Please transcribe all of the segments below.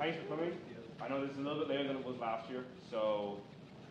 thanks for coming. I know this is a little bit later than it was last year, so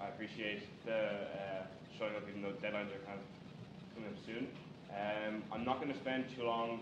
I appreciate the uh, showing up even though deadlines are kind of coming up soon. Um, I'm not going to spend too long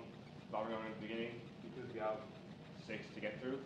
blabbering on at the beginning because we have six to get through.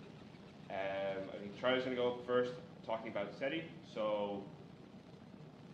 Um, I think Charlie's going to go first talking about SETI. So,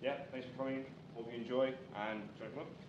yeah, thanks for coming. Hope you enjoy and come up.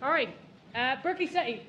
All right, uh, Berkeley SETI.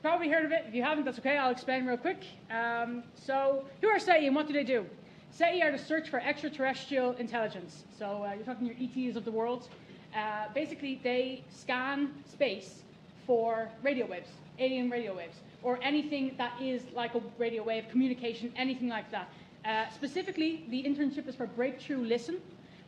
Probably heard of it. If you haven't, that's okay. I'll explain real quick. Um, so, who are SETI and what do they do? SETI are the search for extraterrestrial intelligence. So, uh, you're talking your ETs of the world. Uh, basically, they scan space for radio waves, alien radio waves, or anything that is like a radio wave, communication, anything like that. Uh, specifically, the internship is for Breakthrough Listen,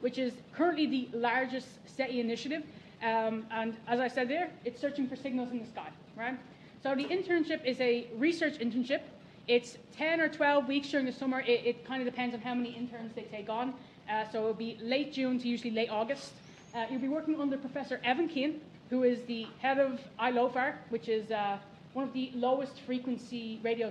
which is currently the largest SETI initiative. Um, and as I said there, it's searching for signals in the sky, right? So the internship is a research internship. It's 10 or 12 weeks during the summer. It, it kind of depends on how many interns they take on. Uh, so it'll be late June to usually late August. Uh, you'll be working under Professor Evan Keane, who is the head of ILOFAR, which is uh, one of the lowest frequency radio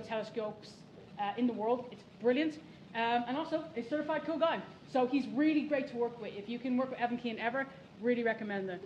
telescopes uh, in the world. It's brilliant. Um, and also a certified cool guy. So he's really great to work with. If you can work with Evan Keane ever, really recommend it.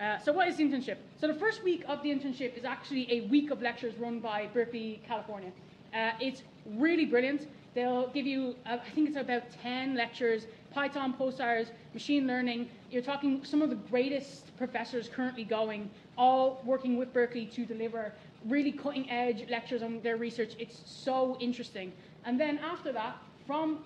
Uh, so what is the internship? So the first week of the internship is actually a week of lectures run by Berkeley, California. Uh, it's really brilliant. They'll give you, uh, I think it's about 10 lectures, Python, pulsars, machine learning. You're talking some of the greatest professors currently going, all working with Berkeley to deliver really cutting edge lectures on their research. It's so interesting. And then after that, from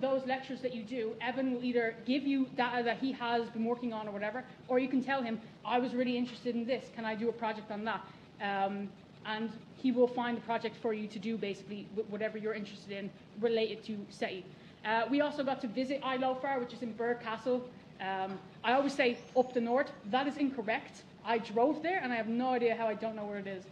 those lectures that you do, Evan will either give you data that he has been working on or whatever, or you can tell him, I was really interested in this, can I do a project on that? Um, and he will find a project for you to do basically whatever you're interested in related to SETI. Uh, we also got to visit ILOFAR, which is in Birr Castle. Um, I always say up the north. That is incorrect. I drove there and I have no idea how I don't know where it is.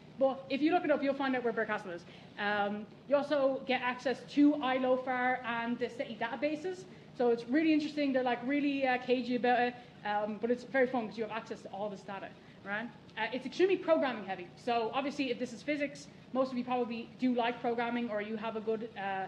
But if you look it up, you'll find out where Birr Castle is. Um, you also get access to ILOFAR and the SETI databases. So it's really interesting. They're like really uh, cagey about it, um, but it's very fun because you have access to all this data, right? Uh, it's extremely programming heavy. So obviously, if this is physics, most of you probably do like programming or you have a good uh,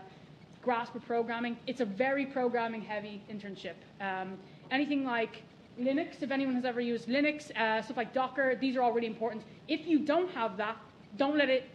grasp of programming. It's a very programming heavy internship. Um, anything like Linux, if anyone has ever used Linux, uh, stuff like Docker, these are all really important. If you don't have that, don't let it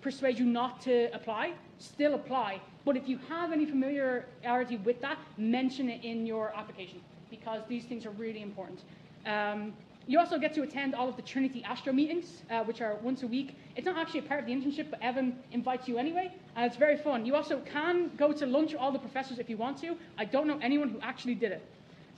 persuade you not to apply. Still apply. But if you have any familiarity with that, mention it in your application because these things are really important. Um, you also get to attend all of the Trinity Astro meetings, uh, which are once a week. It's not actually a part of the internship, but Evan invites you anyway, and it's very fun. You also can go to lunch with all the professors if you want to. I don't know anyone who actually did it.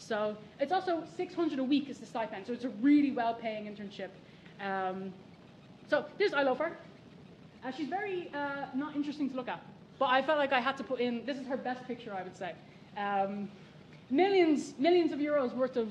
So it's also 600 a week is the stipend, so it's a really well-paying internship. Um, so this is ILOFAR. Uh, she's very uh, not interesting to look at, but I felt like I had to put in. This is her best picture, I would say. Um, millions, millions of euros worth of,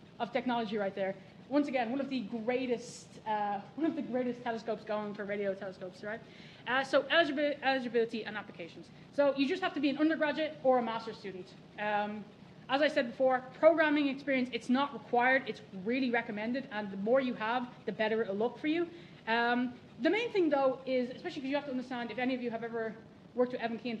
of technology right there. Once again, one of the greatest, uh, one of the greatest telescopes going for radio telescopes, right? Uh, so eligibility, eligibility and applications. So you just have to be an undergraduate or a master's student. Um, as I said before, programming experience, it's not required, it's really recommended, and the more you have, the better it'll look for you. Um, the main thing, though, is, especially because you have to understand, if any of you have ever worked with Evan Keane,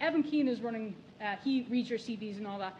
Evan Keane is running, uh, he reads your CVs and all that.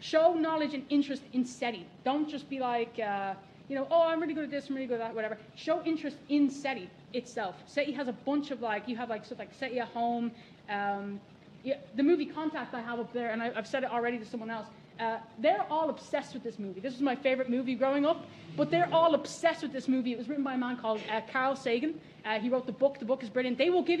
Show knowledge and interest in SETI. Don't just be like, uh, you know, oh, I'm really good at this, I'm really good at that, whatever. Show interest in SETI itself. SETI has a bunch of like, you have like stuff like SETI at home. Um, yeah, the movie Contact I have up there, and I, have said it already to someone else. Uh, they're all obsessed with this movie. This was my favorite movie growing up, but they're all obsessed with this movie. It was written by a man called uh, Carl Sagan. Uh, he wrote the book. The book is brilliant. They will give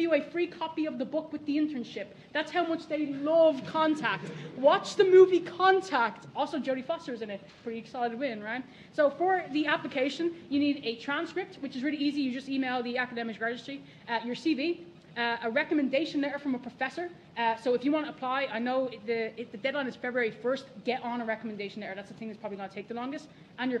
you a free copy of the book with the internship. That's how much they love Contact. Watch the movie Contact. Also, Jodie Foster is in it. Pretty solid win, right? So for the application, you need a transcript, which is really easy. You just email the academic registry, uh, your CV, uh, a recommendation letter from a professor. Uh, so if you want to apply, I know the, the deadline is February 1st. Get on a recommendation letter. That's the thing that's probably going to take the longest. And your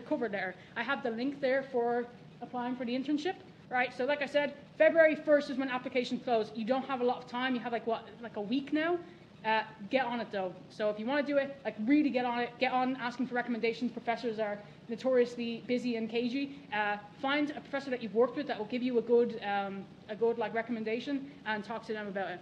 cover letter. I have the link there for applying for the internship. Right. So like I said, February 1st is when applications close. You don't have a lot of time. You have like what, like a week now. Uh, get on it though. So if you want to do it, like really get on it. Get on asking for recommendations. Professors are notoriously busy and cagey, uh, find a professor that you've worked with that will give you a good, um, a good like recommendation and talk to them about it.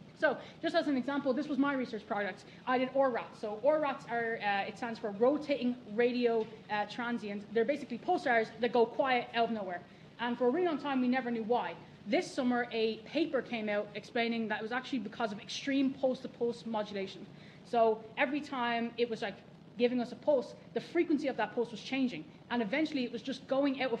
So, just as an example, this was my research project. I did RRATs. So, RRATs are, uh, it stands for Rotating Radio uh, Transient. They're basically pulsars that go quiet out of nowhere. And for a really long time, we never knew why. This summer, a paper came out explaining that it was actually because of extreme pulse to pulse modulation. So, every time it was like giving us a pulse, the frequency of that pulse was changing. And eventually, it was just going out of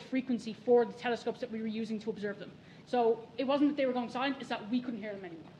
frequency for the telescopes that we were using to observe them. So, it wasn't that they were going silent, it's that we couldn't hear them anymore.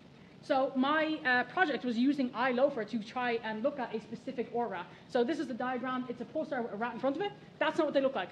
So my uh, project was using ILOFAR to try and look at a specific aura. So this is the diagram. It's a pulsar with a rat in front of it. That's not what they look like.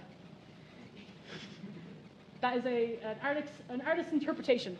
That is a, an, artist's, an artist's interpretation,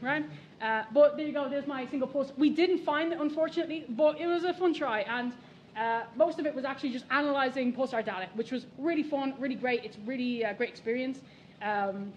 right? Uh, but there you go. There's my single pulse. We didn't find it, unfortunately, but it was a fun try. And uh, most of it was actually just analyzing pulsar data, which was really fun, really great. It's really uh, great experience. Um,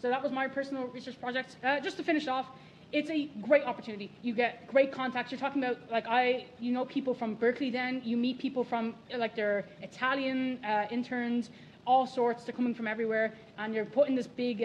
so that was my personal research project. Uh, just to finish off, it's a great opportunity. You get great contacts. You're talking about like I, you know, people from Berkeley. Then you meet people from like their Italian uh, interns, all sorts. They're coming from everywhere, and you're put in this big.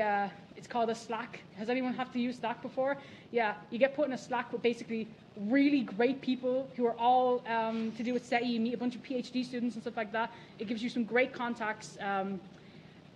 It's called a Slack. Has anyone have to use Slack before? Yeah, you get put in a Slack with basically really great people who are all um, to do with SETI. You meet a bunch of PhD students and stuff like that. It gives you some great contacts. Um,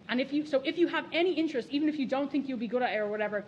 and if you so if you have any interest, even if you don't think you'll be good at it or whatever,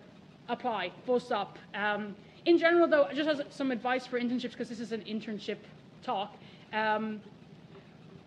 apply, full stop. Um, in general, though, just as some advice for internships, because this is an internship talk, um,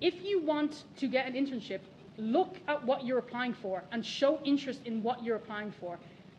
if you want to get an internship, look at what you're applying for and show interest in what you're applying for.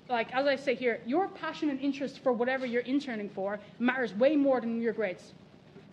Like, as I say here, your passion and interest for whatever you're interning for matters way more than your grades.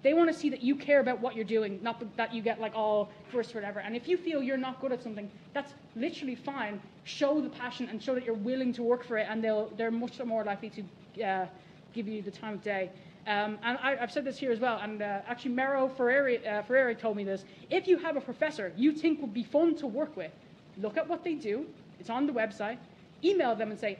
They want to see that you care about what you're doing, not that you get like all first or whatever. And if you feel you're not good at something, that's literally fine. Show the passion and show that you're willing to work for it, and they'll they're much more likely to uh, give you the time of day. Um, and I, have said this here as well, and uh, actually Mero Ferreri, uh, Ferreri told me this. If you have a professor you think would be fun to work with, look at what they do. It's on the website. Email them and say,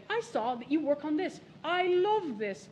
I saw that you work on this. I love this.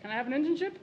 Can I have an internship?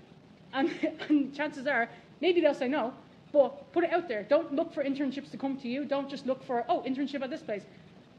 And, and chances are, maybe they'll say no, but put it out there. Don't look for internships to come to you. Don't just look for, oh, internship at this place.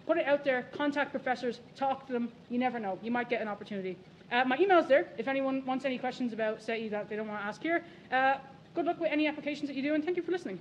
Put it out there, contact professors, talk to them. You never know. You might get an opportunity. Uh, my email's there if anyone wants any questions about SETI that they don't want to ask here. Uh, good luck with any applications that you do, and thank you for listening.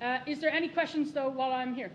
Uh, is there any questions, though, while I'm here?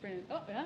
Brilliant. Oh, yeah.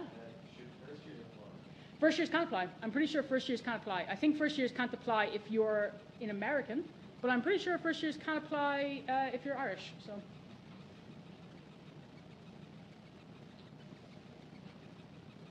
First years can't apply. I'm pretty sure first years can't apply. I think first years can't apply if you're in American, but I'm pretty sure first years can't apply uh, if you're Irish. So.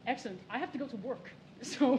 Excellent. I have to go to work. So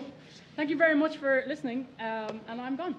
thank you very much for listening, um, and I'm gone.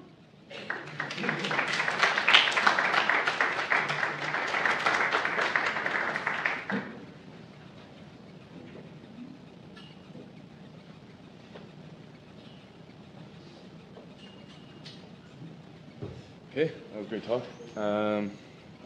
Okay, that was a great talk. Um,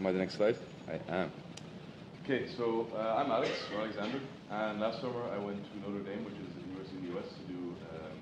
am I the next slide? I am. Okay, so uh, I'm Alex, or Alexander, and last summer I went to Notre Dame, which is a university in the US, to do um,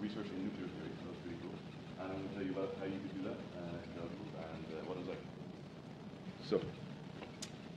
research in nuclear theory. So that's pretty cool. And I'm going to tell you about how you could do that uh, and uh, what it's like. So,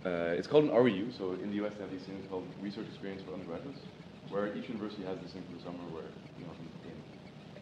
uh, it's called an REU. So in the US they have these things called research experience for undergraduates, where each university has this thing for the summer where you know in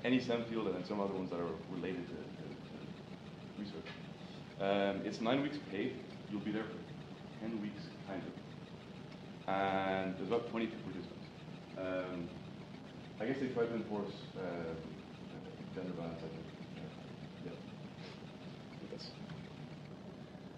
any STEM field and then some other ones that are related to research. Um, it's nine weeks paid. You'll be there for 10 weeks, kind of. And there's about 22 participants. Um, I guess they try to enforce uh, gender balance, I think. Yeah. Yes.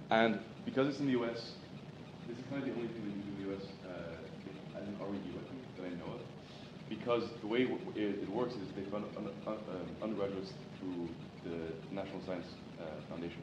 And because it's in the US, this is kind of the only thing that you do in the US uh, as an REU, I think, that I know of. Because the way it, it works is they fund un, un, um, undergraduates through the National Science uh, Foundation.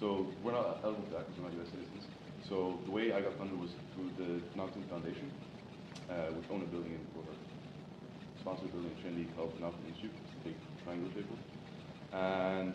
So we're not eligible for that because we're not U.S. citizens. So the way I got funded was through the Naughton Foundation, uh, which own a building in, or sponsored a building in Trinity called the Naughton Institute. It's a big triangular shape And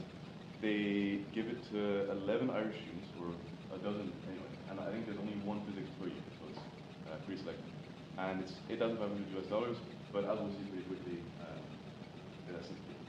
they give it to 11 Irish students, or a dozen anyway. And I think there's only one physics per year, so it's uh, pretty selective. and it's 8,500 US dollars, but as we'll see pretty quickly, um,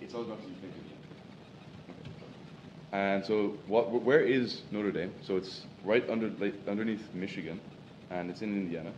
it's, not as much as you think it is. And so, what, where is Notre Dame? So it's right under, like, underneath Michigan, and it's in Indiana,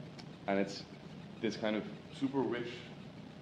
and it's this kind of super rich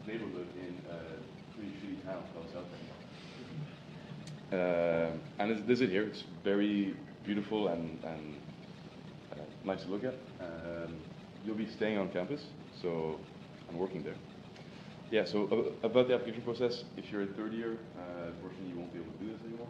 neighborhood in a pretty shitty town called South Bend. Uh, and it's, this is here. It's very beautiful and, and uh, nice to look at. Um, you'll be staying on campus, so I'm working there. Yeah. So ab- about the application process, if you're in third year, uh, unfortunately you won't be able to do this anymore.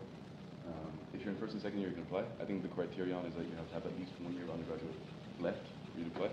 Um, if you're in first and second year, you can apply. I think the criterion is that you have to have at least one year of undergraduate left for you to apply.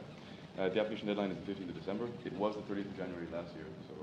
Uh, the application deadline is the 15th of December. It was the 30th of January last year, so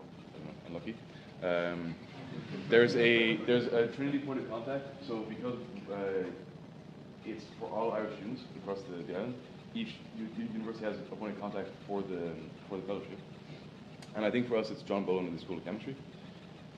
know, unlucky. Um, there's a there's a Trinity point of contact. So because uh, it's for all Irish students across the, the island, each university has a point of contact for the for the fellowship. And I think for us, it's John Bowen in the School of Chemistry.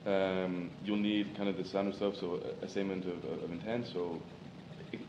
Um, you'll need kind of the standard stuff, so a, statement of, of intent, so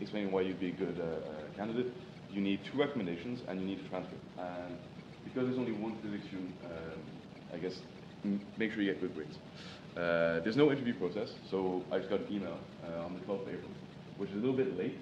explaining why you'd be a good uh, uh, candidate. You need two recommendations, and you need a transcript. And because there's only one physics student, um, I guess make sure you get good grades. Uh, there's no interview process, so I just got an email uh, on the 12th of April, which is a little bit late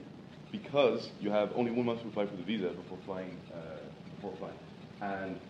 because you have only one month to apply for the visa before flying. Uh, before flying, and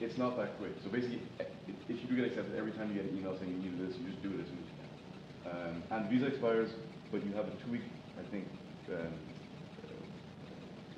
it's not that quick. So basically, if you do get accepted, every time you get an email saying you need this, you just do it as soon as you can. Um, and visa expires, but you have a two-week, I think, um,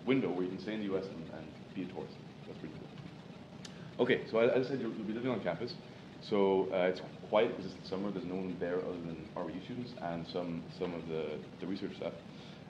window where you can stay in the U.S. and, and be a tourist. That's pretty cool. Okay, so as I said, you'll, you'll be living on campus. So uh, it's quiet because it's the summer. There's no one there other than RE students and some some of the, the research staff.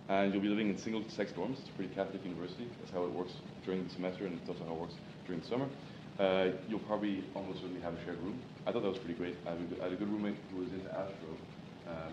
And you'll be living in single-sex dorms. It's a pretty Catholic university. That's how it works during the semester, and it's also how it works during the summer. Uh, you'll probably almost certainly have a shared room. I thought that was pretty great. I had a good, roommate who was into astro. Um,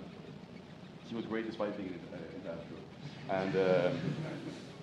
he was great despite being uh, into astro. And um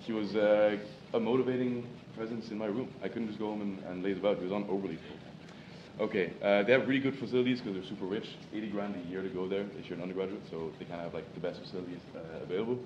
he was uh, a motivating presence in my room. I couldn't just go home and, and laze about. He was on overly full. Okay, uh, they have really good facilities because they're super rich. It's 80 grand a year to go there if you're an undergraduate, so they kind of have like the best facilities uh, available.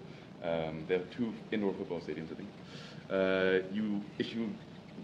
Um, they have two indoor football stadiums, I think. You, if you,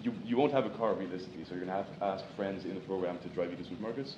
you, you won't have a car realistically, so you're gonna have to ask friends in the program to drive you to supermarkets,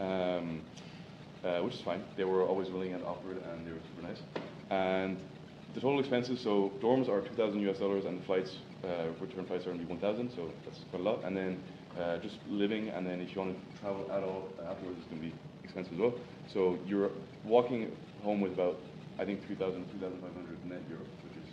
um, uh, which is fine. They were always willing and offered, and they were super nice. And the total expenses, so dorms are 2,000 US dollars, and the flights, uh, return flights are going to be 1,000, so that's quite a lot. And then uh, just living, and then if you want to travel at all afterwards, it's going to be expensive as well. So you're walking home with about, I think, 3,000, 2,500 net euros, which is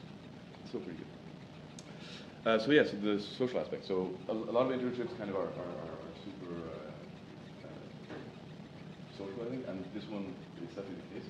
still pretty good. Uh, so yes, the social aspect. So a, a lot of internships kind of are, are, are, super uh, social, I think, and this one is definitely the case.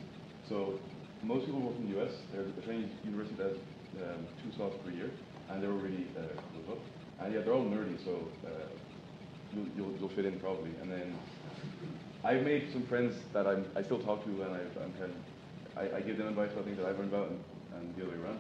So most people work in the US. There's a Chinese university that has um, two slots per year, and they're really uh, well. And yeah, they're all nerdy, so uh, you'll, you'll, you'll fit in probably. And then I've made some friends that I'm, I still talk to, and I've, I'm kind of, I, I give them advice about things that I've learned about, and, and the other way around.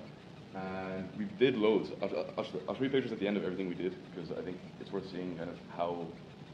And we did loads. I'll, I'll, I'll show you pictures at the end of everything we did because I think it's worth seeing kind of how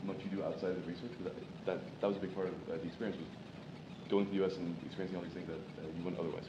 much you do outside of research. 'cause That, that, that was a big part of uh, the experience was going to the US and experiencing all these things that uh, you wouldn't otherwise.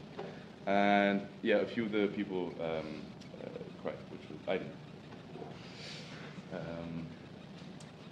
And yeah, a few of the people um, uh, cried, which was, I didn't. Um,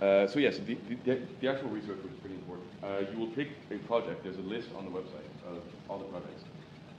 uh, so yes, the, the, the actual research was pretty important. Uh, you will pick a project. There's a list on the website of all the projects,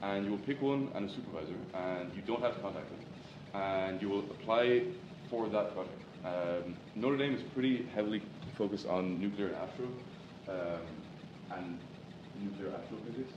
and you will pick one and a supervisor, and you don't have to contact them, and you will apply for that project. Um, Notre Dame is pretty heavily focused on nuclear and astro, um, and nuclear astrophysics.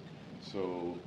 So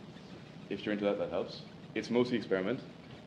if you're into that, that helps. It's mostly experiment.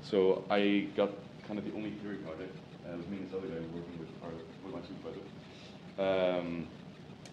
So I got kind of the only theory project. Uh, it was me and this other guy working with, our, with my supervisor. Um,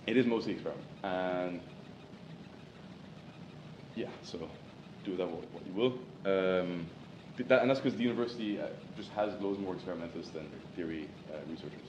it is mostly experiment. And yeah, so do with that what, you will. Um, that, and that's because the university uh, just has loads more experimentalists than theory uh, researchers.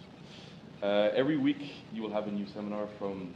Uh, every week you will have a new seminar from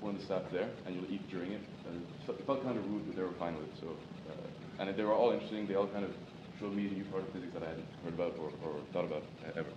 one of the staff there, and you'll eat during it. And it felt- kind of rude, but they were fine with it. So, uh, and they were all interesting. They all kind of showed me a new part of physics that I hadn't heard about or, or thought about uh, ever.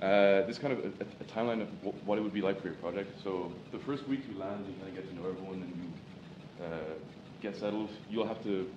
Uh, this kind of a, a timeline of wh- what it would be like for your project. So the first week you land, you kind of get to know everyone, and you uh, get settled. You'll have to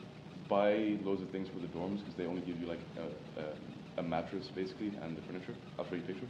buy loads of things for the dorms because they only give you like a, a, a mattress basically and the furniture. I'll show you a picture.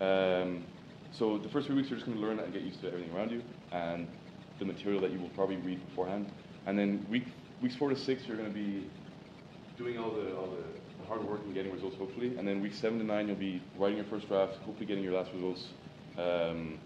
Um, so the first three weeks you're just going to learn and get used to everything around you and the material that you will probably read beforehand. And then week weeks four to six you're going to be doing all the all the hard work and getting results hopefully. And then week seven to nine you'll be writing your first draft, hopefully getting your last results, um,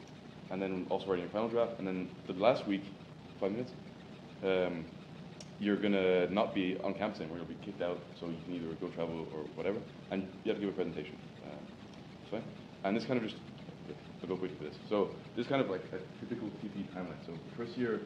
and then also writing your final draft. And then the last week, five minutes. Um, you're gonna not be on campus anymore. You'll be kicked out, so you can either go travel or whatever, and you have to give a presentation. Um. And this kind of just I'll go quickly for this. So this is kind of like a typical TP timeline. So first year,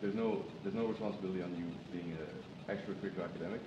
there's no there's no responsibility on you being an extracurricular academic,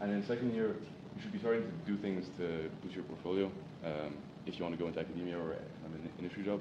and then second year, you should be starting to do things to boost your portfolio um, if you want to go into academia or have an industry job.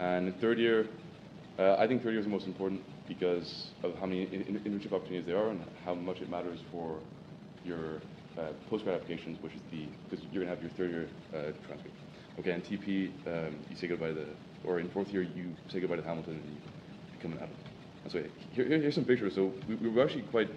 And in third year, uh, I think year is the most important because of how many in- in- internship opportunities there are and how much it matters for your uh, postgrad applications, which is the because you're gonna have your third year uh, transcript. Okay, and TP, um, you say goodbye to the, or in fourth year you say goodbye to Hamilton and you become an adult. And so here- here's some pictures. So we, we were actually quite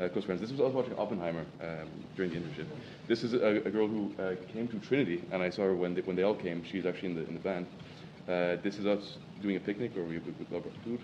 uh, close friends. This was I was watching Oppenheimer um, during the internship. This is a, a girl who uh, came to Trinity, and I saw her when they, when they all came. She's actually in the in the band. Uh, this is us doing a picnic where we we love our food.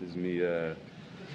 This is me uh,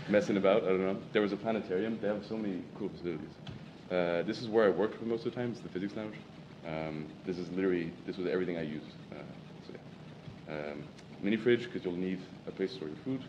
messing about. I don't know. There was a planetarium. They have so many cool facilities. Uh, this is where I worked for most of the time. It's the physics lounge. Um, this is literally this was everything I used. Uh, so yeah. um, mini fridge because you'll need a place to store your food.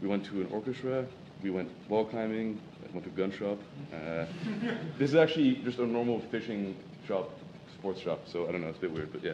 We went to an orchestra. We went wall climbing. Went to a gun shop. Uh, this is actually just a normal fishing shop, sports shop. So I don't know. It's a bit weird, but yeah.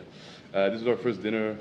Uh, this is our first dinner.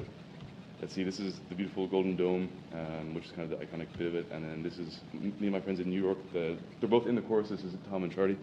Let's see, this is the beautiful Golden Dome, um, which is kind of the iconic bit of it. And then this is me and my friends in New York. The, they're both in the course. This is Tom and Charlie.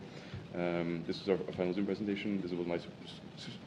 Um, this is our, our final Zoom presentation. This was my su-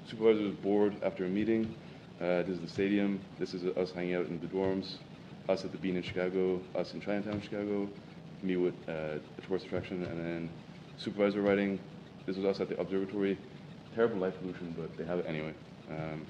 supervisor's board after a meeting. Uh, this is the stadium. This is us hanging out in the dorms. Us at the Bean in Chicago. Us in Chinatown, Chicago. Me with uh, a tourist attraction. And then supervisor writing. This was us at the observatory. Terrible light pollution, but they have it anyway. Um,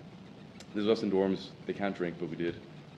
this is us in dorms. They can't drink, but we did.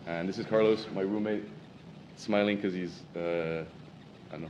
And this is Carlos, my roommate, smiling because he's, uh, I don't know,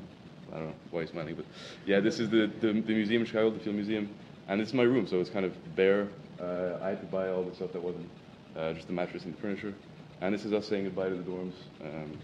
I don't know why he's smiling, but yeah, this is the, the, the museum in Chicago, the Field Museum. And this is my room, so it's kind of bare. Uh, I had to buy all the stuff that wasn't uh, just the mattress and the furniture. And this is us saying goodbye to the dorms. Um,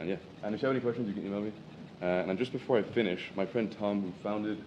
and yeah, and if you have any questions, you can email me. Uh, and just before I finish, my friend Tom, who founded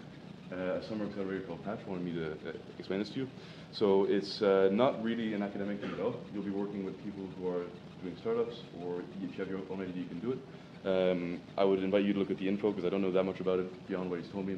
uh, a summer accelerator called Patch wanted me to uh, explain this to you. So it's uh, not really an academic all. You'll be working with people who are doing startups, or if you have your own idea, you can do it. Um, I would invite you to look at the info because I don't know that much about it beyond what he's told me.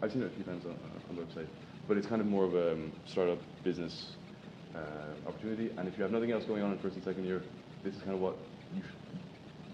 I've seen it a few times on, on the website, but it's kind of more of a um, startup business uh, opportunity. And if you have nothing else going on in first and second year, this is kind of what you,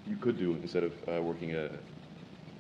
you could do instead of uh, working a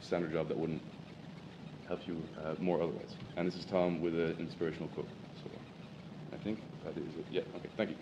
standard job that wouldn't help you uh, more otherwise. And this is Tom with an inspirational quote. Yeah, okay, thank you.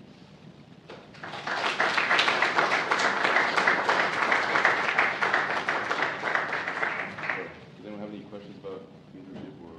Does anyone have any questions about the internship or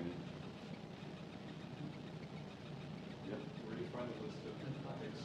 any? Yeah. Where do you find the list of topics?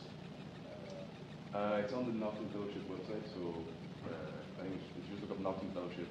Uh, it's on the Naughton Fellowship website, so uh, I think if you look up Naughton Fellowship,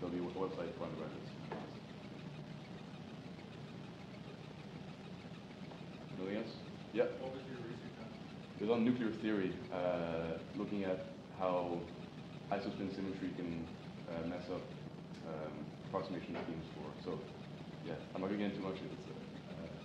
there'll be a website for undergraduates. Anything else? Yeah. What was your research on? It was on nuclear theory, uh, looking at how isospin symmetry can uh, mess up um, approximation schemes for. So, yeah, I'm not going to get into much. It's, uh,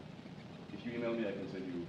if you email me, I can send you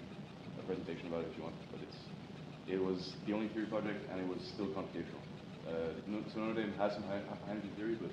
a presentation about it if you want. But it's it was the only theory project, and it was still computational. Uh, so Notre Dame has some high, high energy theory, but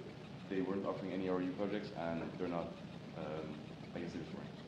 they weren't offering any REU projects, and they're not. Um, I guess they just weren't.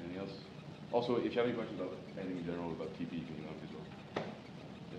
Anything else? Also, if you have any questions about anything in general about TP, you can email me as well. Yeah.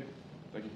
Okay, thank you.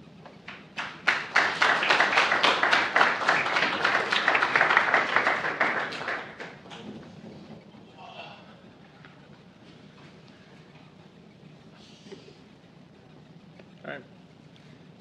All right.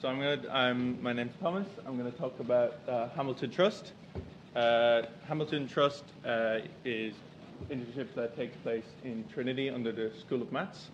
So I'm going to, I'm, my name's Thomas. I'm going to talk about uh, Hamilton Trust. Uh, Hamilton Trust uh, is internships that takes place in Trinity under the School of Maths.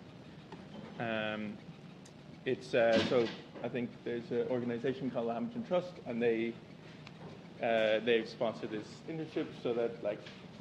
Um, it's, uh, so I think there's an organization called the Hamilton Trust, and they uh, they've sponsored this internship so that, like,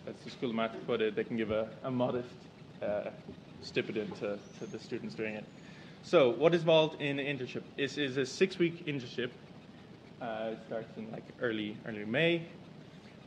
as the School of Maths put it, they can give a, a modest uh, stipend to, to the students doing it. So, what is involved in an internship? This is a six-week internship. Uh, it starts in like early early May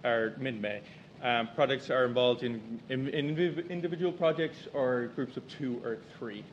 or mid May. Um, projects are involved in, in, in individual projects or groups of two or three.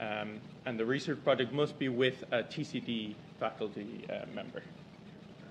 Um, and the research project must be with a TCD faculty uh, member.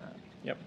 Uh, yep.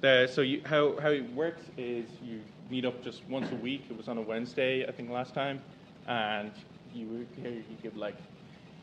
The, so you, how, how it works is you meet up just once a week. It was on a Wednesday, I think, last time. And you, you give like,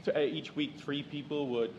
so, uh, each week three people would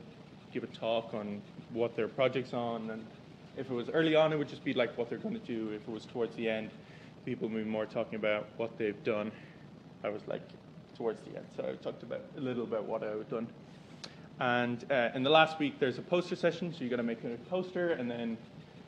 give a talk on what their project's on. And if it was early on, it would just be like what they're going to do. If it was towards the end, people would be more talking about what they've done. I was like towards the end, so I talked about a little about what I've done. And uh, in the last week, there's a poster session, so you got to make a poster and then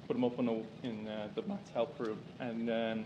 put them up on a, in uh, the maths help room, and um,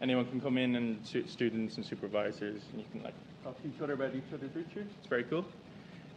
anyone can come in and stu- students and supervisors, and you can like talk to each other about each other's research. It's very cool.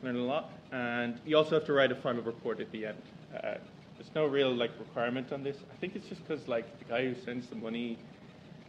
Learn a lot, and you also have to write a final report at the end. Uh, there's no real like requirement on this. I think it's just because like the guy who sends the money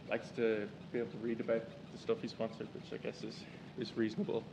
likes to be able to read about the stuff he sponsored, which I guess is is reasonable.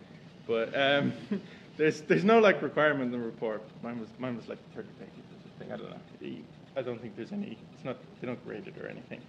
But um, there's there's no like requirement in the report. Mine was mine was like 30 pages or something. I don't know. I don't think there's any. It's not. They don't grade it or anything.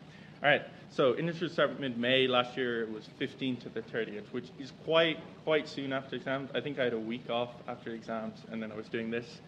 All right. So internship started mid-May last year. It was 15 to the 30th, which is quite quite soon after exams. I think I had a week off after exams, and then I was doing this.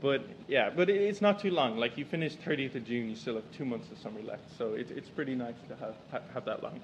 But yeah, but it's not too long. Like you finish 30th of June, you still have two months of summer left. So it, it's pretty nice to have have that long.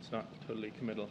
It's not totally committal.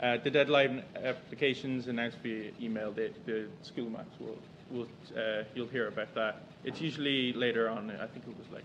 Uh, the deadline applications announced via email. The, the school maps will will uh, you'll hear about that. It's usually later on. I think it was like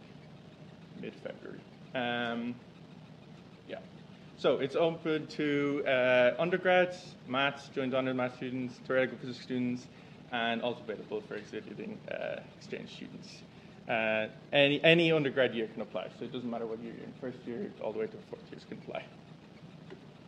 mid-February. Um, yeah. So it's open to uh, undergrads, maths, joint honor math students, theoretical physics students, and also available for exhibiting uh, exchange students. Uh, any, any undergrad year can apply, so it doesn't matter whether you're in first year all the way to fourth years can apply.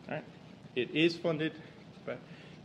All right. It is funded,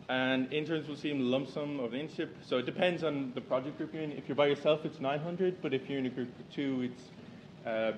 and interns will see a lump sum of the internship. So it depends on the project group you're in. If you're by yourself, it's 900, but if you're in a group of two, it's uh,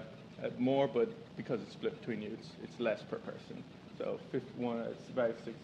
more, but because it's split between you, it's, it's less per person. So 51, it's about six,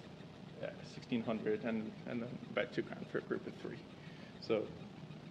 1600 and, and about two grand for a group of three. So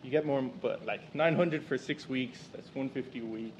you get more, but like 900 for six weeks, that's 150 a week.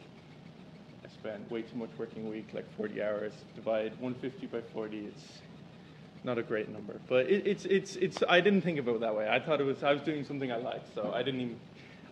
I spent way too much working week, like 40 hours. Divide 150 by 40, it's not a great number. But it, it's, it's, it's, I didn't think of it that way. I thought it was, I was doing something I liked, so I didn't even,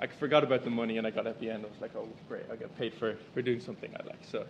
I forgot about the money and I got at the end, I was like, oh, great, I get paid for, for doing something I like. So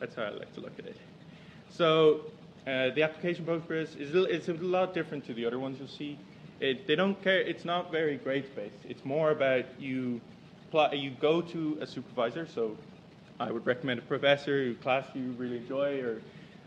that's how I like to look at it. So uh, the application process is a, it's a lot different to the other ones you'll see. It, they don't care. It's not very grades based. It's more about you. You go to a supervisor. So I would recommend a professor who class you really enjoy, or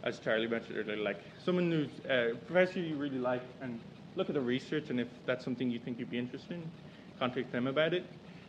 as Charlie mentioned earlier, like someone who's a uh, professor you really like, and look at the research. And if that's something you think you'd be interested in, contact them about it.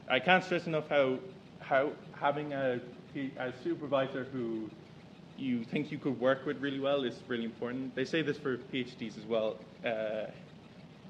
I can't stress enough how how having a, a supervisor who you think you could work with really well is really important. They say this for PhDs as well. Uh,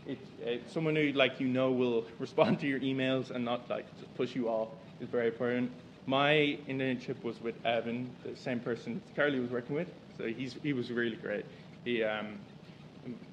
it, it, someone who like you know will respond to your emails and not like just push you off is very important. My internship was with Evan, the same person that Carly was working with. So he's he was really great. He um,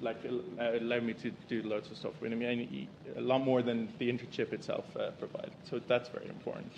like uh, allowed me to do loads of stuff with him. And he, a lot more than the internship itself uh, provided. So that's very important.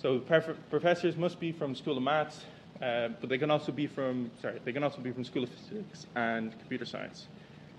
So professors must be from School of Maths, uh, but they can also be from sorry, they can also be from School of Physics and Computer Science,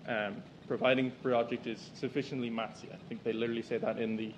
um, providing the project is sufficiently mathsy. I think they literally say that in the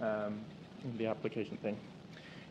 um, in the application thing.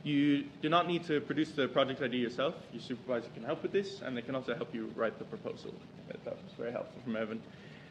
You do not need to produce the project idea yourself. Your supervisor can help with this, and they can also help you write the proposal. That was very helpful from Evan.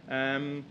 Um,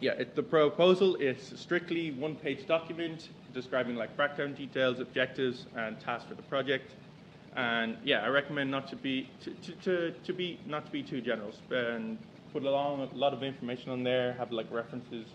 yeah, it, the proposal is strictly one-page document describing like background details, objectives, and tasks for the project. And yeah, I recommend not to be to, to, to, to be not to be too general and put a lot, a lot of information on there. Have like references.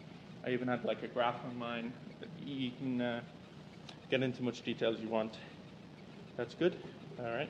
I even had like a graph on mine. You can uh, get into much detail as you want. That's good. All right.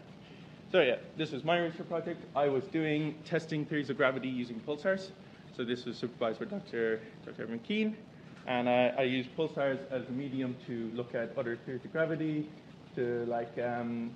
So yeah, this was my research project. I was doing testing theories of gravity using pulsars. So this was supervised by Dr. Dr. Evan Keane. and I, I use pulsars as a medium to look at other theories of gravity, to like um,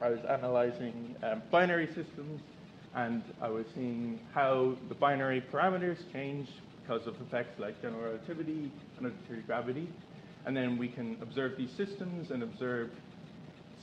I was analyzing um, binary systems, and I was seeing how the binary parameters change because of effects like general relativity and other gravity, and then we can observe these systems and observe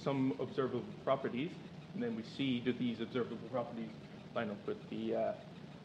some observable properties, and then we see do these observable properties line up with the uh,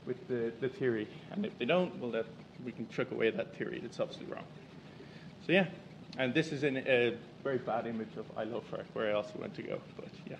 with the, the theory, and if they don't, well, that we can chuck away that theory. It's obviously wrong. So yeah, and this is in a very bad image of I love ILOFAR, where I also went to go. But yeah,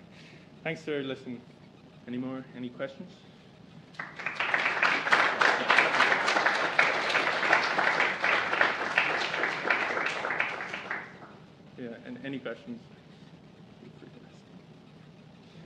thanks for listening. Any more? Any questions? Yeah, and any questions?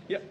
Yep.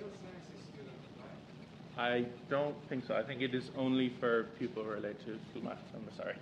I don't think so. I think it is only for people related to math. I'm sorry.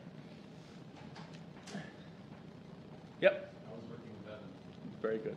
Yep. I was working with Evan. Very good.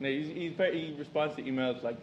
No, he's, he's very, he responds to emails like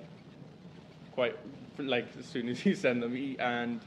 quite like as soon as you send them. He, and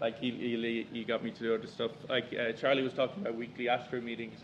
like he, he he got me to do other stuff. Like uh, Charlie was talking about weekly Astro meetings.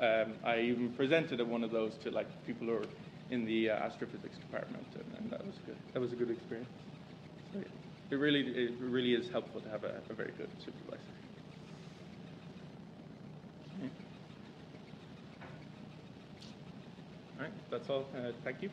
Um, I even presented at one of those to like people who are in the uh, astrophysics department, and, and that was good. That was a good experience. So, yeah, it really it really is helpful to have a, a very good supervisor. All right, that's all. Uh, thank you.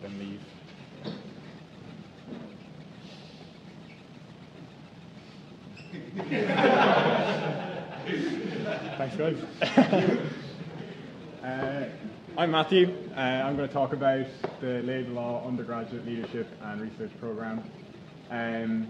then leave. Thanks, guys. I'm Matthew. Uh, I'm going to talk about the Laidlaw Undergraduate Leadership and Research Programme. Um,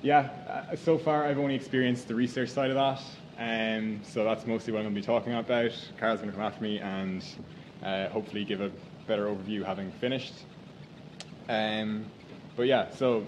yeah, uh, so far I've only experienced the research side of that, um, so that's mostly what I'm going to be talking about. Carl's going to come after me and uh, hopefully give a better overview having finished. Um, but yeah, so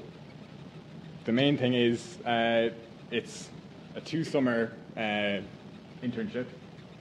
the main thing is uh, it's a two summer uh, internship.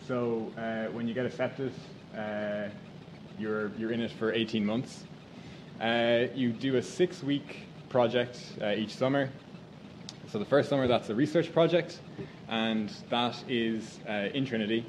So uh, when you get accepted, uh, you're, you're in it for 18 months. Uh, you do a six week project uh, each summer. So the first summer, that's a research project, and that is uh, in Trinity,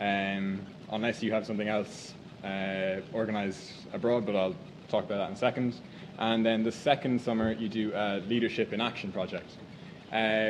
um, unless you have something else uh, organised abroad, but I'll talk about that in a second. And then the second summer, you do a leadership in action project,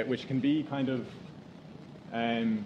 which can be kind of um,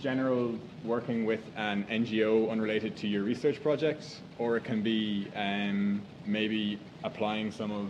general working with an NGO unrelated to your research project, or it can be um, maybe applying some of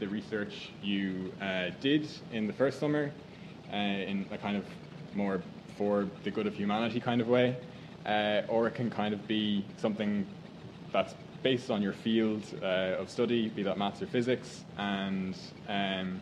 the research you uh, did in the first summer uh, in a kind of more for the good of humanity kind of way, uh, or it can kind of be something that's based on your field uh, of study, be that maths or physics, and um,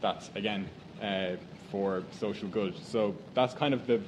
that's again uh, for social good. So that's kind of the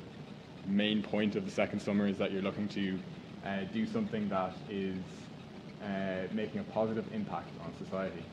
main point of the second summer is that you're looking to uh, do something that is uh, making a positive impact on society.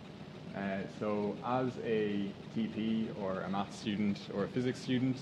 Uh, so as a TP or a math student or a physics student,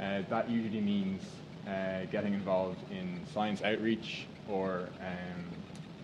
uh, that usually means uh, getting involved in science outreach or um,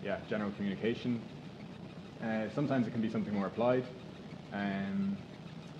yeah, general communication. Uh, sometimes it can be something more applied. Um,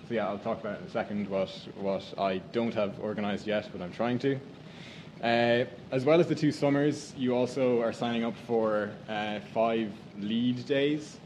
so yeah, I'll talk about in a second what, what I don't have organised yet, but I'm trying to. Uh, as well as the two summers, you also are signing up for uh, five lead days.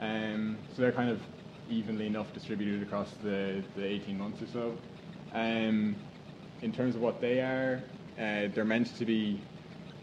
Um, so they're kind of evenly enough distributed across the, the 18 months or so. Um, in terms of what they are, uh, they're meant to be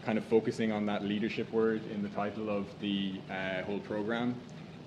kind of focusing on that leadership word in the title of the uh, whole program.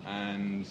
And,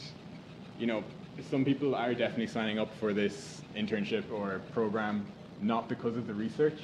you know, some people are definitely signing up for this internship or program not because of the research,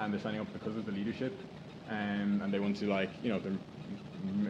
and they're signing up because of the leadership. Um, and they want to, like, you know, they're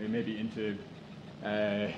maybe into uh,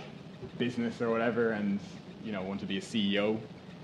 business or whatever and, you know, want to be a CEO.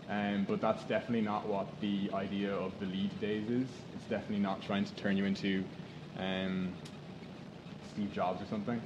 Um, but that's definitely not what the idea of the lead days is. It's definitely not trying to turn you into um, Steve Jobs or something.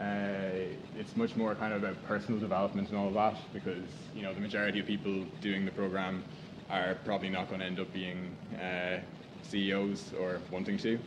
Uh, it's much more kind of about personal development and all of that because you know the majority of people doing the program are probably not going to end up being uh, CEOs or wanting to.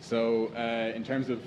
So, uh, in terms of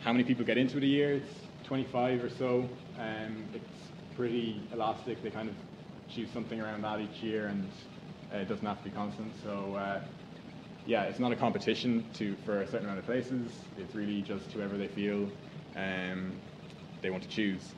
how many people get into it a year, it's 25 or so. Um, it's pretty elastic. They kind of choose something around that each year, and uh, it doesn't have to be constant. So, uh, yeah, it's not a competition to for a certain amount of places. It's really just whoever they feel um, they want to choose.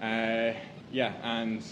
Uh, yeah, and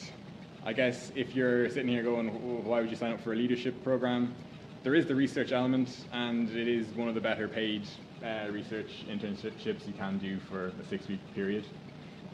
I guess if you're sitting here going, why would you sign up for a leadership program? There is the research element, and it is one of the better paid uh, research internships you can do for a six week period.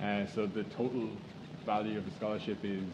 Uh, so the total value of the scholarship is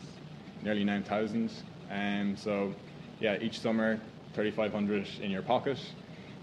nearly 9,000. Um, so, yeah, each summer, 3,500 in your pocket,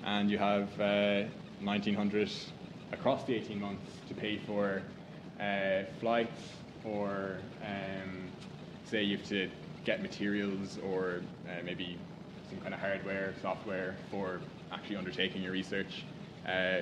and you have uh, 1,900 across the 18 months to pay for uh, flights or um, say you have to get materials or uh, maybe some kind of hardware, software for actually undertaking your research. Uh,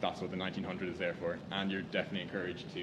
that's what the 1900 is there for, and you're definitely encouraged to,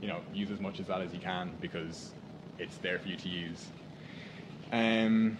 you know, use as much of that as you can because it's there for you to use. Um,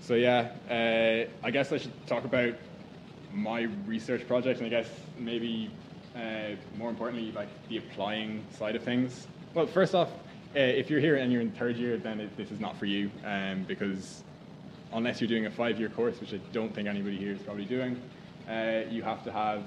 so yeah, uh, I guess I should talk about my research project, and I guess maybe uh, more importantly, like the applying side of things. Well, first off, uh, if you're here and you're in third year, then it, this is not for you um, because unless you're doing a five-year course, which I don't think anybody here is probably doing, uh, you have to have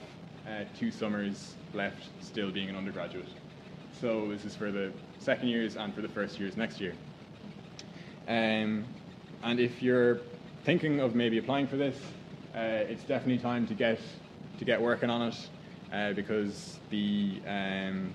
uh, two summers left still being an undergraduate. So this is for the second years and for the first years next year. Um, and if you're thinking of maybe applying for this, uh, it's definitely time to get to get working on it uh, because the um,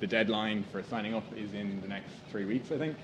the deadline for signing up is in the next three weeks, I think.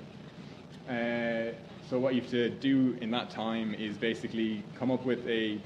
Uh, so what you have to do in that time is basically come up with a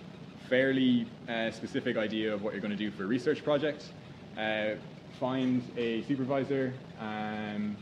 fairly uh, specific idea of what you're going to do for a research project. Uh, find a supervisor, um,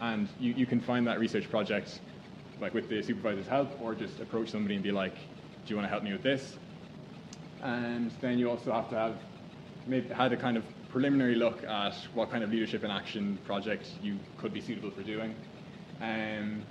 and you, you can find that research project like with the supervisor's help, or just approach somebody and be like, "Do you want to help me with this?" And then you also have to have had a kind of preliminary look at what kind of leadership and action project you could be suitable for doing. Um,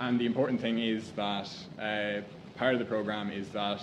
and the important thing is that uh, part of the program is that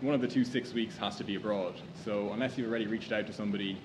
one of the two six weeks has to be abroad. So unless you've already reached out to somebody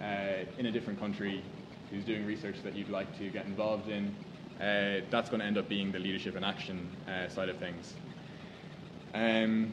uh, in a different country who's doing research that you'd like to get involved in, uh, that's going to end up being the leadership and action uh, side of things. Um,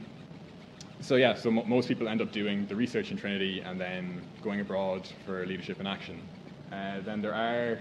so yeah, so m- most people end up doing the research in Trinity and then going abroad for leadership and action. Uh, then there are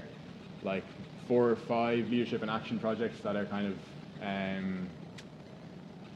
like four or five leadership and action projects that are kind of um,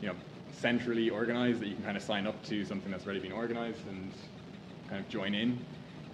you know centrally organized that you can kind of sign up to something that's already been organized and kind of join in.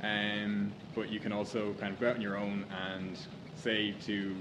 Um, but you can also kind of go out on your own and say to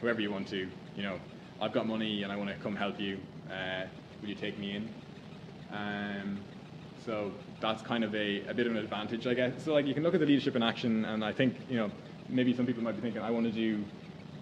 whoever you want to, you know, I've got money and I want to come help you. Uh, will you take me in? Um, so that's kind of a, a bit of an advantage, I guess. So like you can look at the leadership in action, and I think you know maybe some people might be thinking, I want to do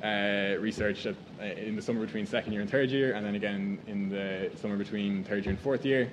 uh, research at, uh, in the summer between second year and third year, and then again in the summer between third year and fourth year.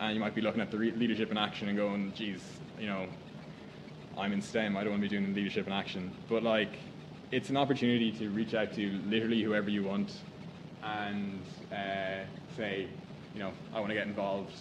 And you might be looking at the re- leadership in action and going, geez, you know, I'm in STEM, I don't want to be doing leadership in action. But like, it's an opportunity to reach out to literally whoever you want and uh, say, you know, I want to get involved.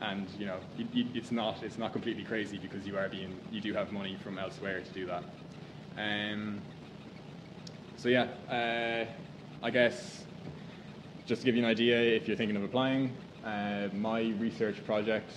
And you know, it, it, it's not it's not completely crazy because you are being you do have money from elsewhere to do that. Um, so yeah, uh, I guess just to give you an idea, if you're thinking of applying, uh, my research project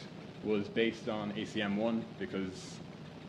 was based on ACM1 because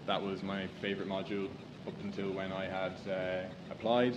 that was my favorite module up until when I had uh, applied.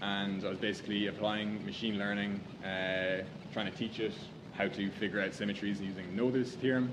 And I was basically applying machine learning, uh, trying to teach it how to figure out symmetries using Noether's theorem,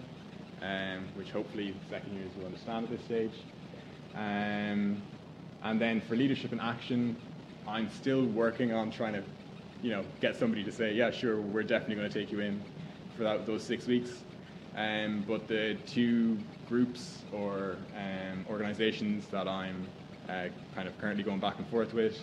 um, which hopefully second years will understand at this stage. Um, and then for leadership and action, I'm still working on trying to, you know, get somebody to say, yeah, sure, we're definitely going to take you in for that, those six weeks. Um, but the two groups or um, organizations that I'm uh, kind of currently going back and forth with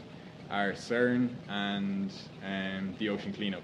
are CERN and um, the Ocean Cleanup.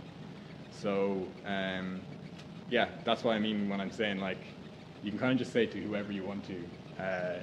So um, yeah, that's what I mean when I'm saying like you can kind of just say to whoever you want to, uh,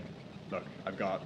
look, I've got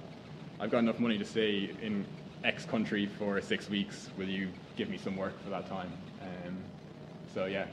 I've got enough money to stay in X country for six weeks. Will you give me some work for that time? Um, so yeah,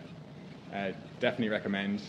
uh, definitely recommend.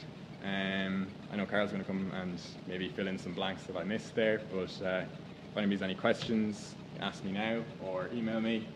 Um, I know Carol's going to come and maybe fill in some blanks that I missed there, but uh, if anybody has any questions, ask me now or email me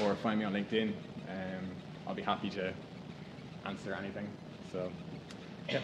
or find me on LinkedIn. Um, I'll be happy to answer anything. So, yeah.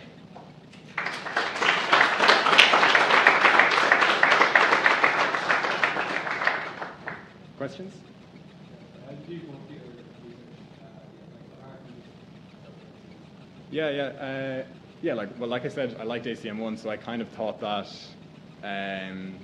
Questions? Yeah, yeah, uh, yeah. Like, well, like I said, I liked ACM one, so I kind of thought that um,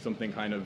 something kind of,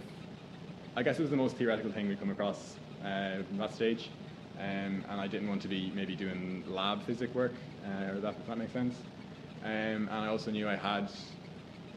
I guess it was the most theoretical thing we come across uh, from that stage, um, and I didn't want to be maybe doing lab physics work, uh, or that if that makes sense. Um, and I also knew I had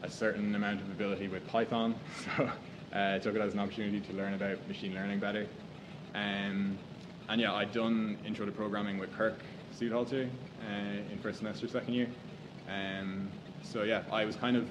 a certain amount of ability with Python, so uh, I took it as an opportunity to learn about machine learning better. Um, and yeah, I'd done intro to programming with Kirk Sudhalter uh, in first semester, second year. Um, so yeah, I was kind of,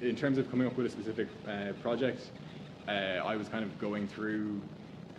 in terms of coming up with a specific uh, project, uh, I was kind of going through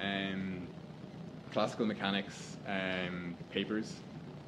um, classical mechanics um, papers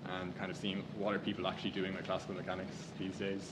and kind of seeing what are people actually doing with classical mechanics these days.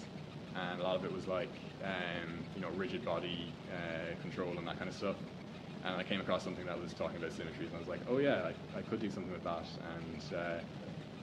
And a lot of it was like, um, you know, rigid body uh, control and that kind of stuff. And I came across something that was talking about symmetries, and I was like, oh yeah, I, I could do something with that. And uh,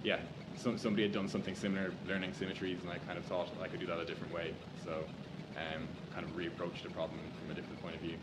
yeah, some, somebody had done something similar, learning symmetries, and I kind of thought I could do that a different way. So um, kind of reapproached the problem from a different point of view.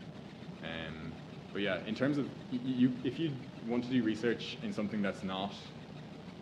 Um, but yeah, in terms of you, if you want to do research in something that's not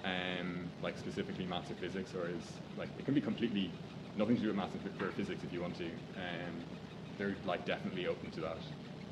um, like specifically maths or physics, or is like it can be completely nothing to do with maths or physics if you want to. Um, they're like definitely open to that.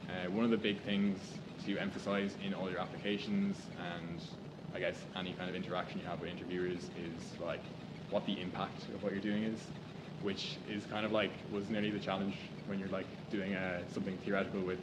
Uh, one of the big things to emphasize in all your applications and I guess any kind of interaction you have with interviewers is like what the impact of what you're doing is, which is kind of like was nearly the challenge when you're like doing uh, something theoretical with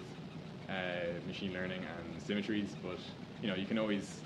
uh, machine learning and symmetries. But you know you can always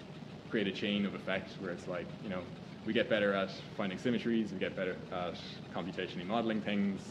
create a chain of effect where it's like you know we get better at finding symmetries, we get better at computationally modeling things,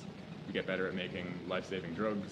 we get better at making life-saving drugs,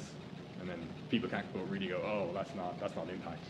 and then people can't really go, oh, that's not that's not impact.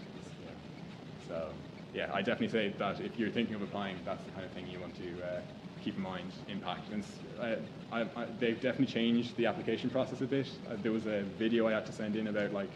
So yeah, I definitely say that if you're thinking of applying, that's the kind of thing you want to uh, keep in mind. Impact. And uh, I, I, they've definitely changed the application process a bit. Uh, there was a video I had to send in about like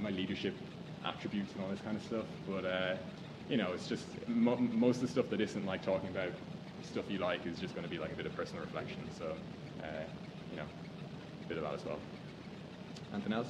my leadership attributes and all this kind of stuff, but uh, you know, it's just mo- most of the stuff that isn't like talking about stuff you like is just going to be like a bit of personal reflection. So, uh, you know, a bit of that as well. Anything else?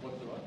What's the what?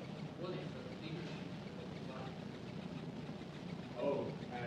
Oh, uh,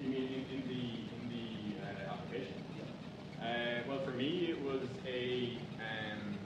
you mean in, in the in the uh, application? Uh, well, for me, it was a. Um,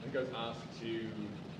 I think I was asked to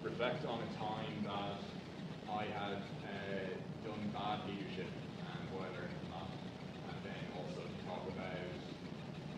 reflect on a time that I had uh, done bad leadership and what I learned from that, and then also to talk about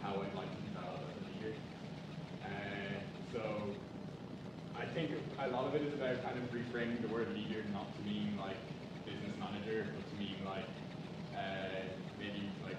how I'd like to develop as a leader. Uh, so I think a lot of it is about kind of reframing the word leader not to mean like business manager, but to mean like uh, maybe like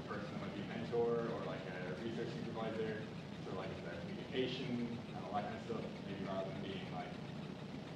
a person that might be a mentor or like a research supervisor, so like communication and all that kind of stuff, maybe rather than being like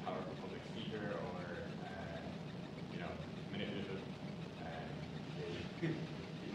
powerful public speaker or uh, you know manipulative. Uh, they,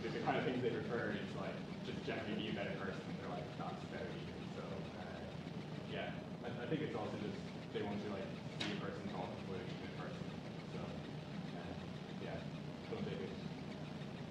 the, the kind of things they prefer is like just generally be a better person. They're like that's better leader. So uh, yeah, I, I think it's also just they want to like see a person talk with a good person. So uh, yeah, don't take it.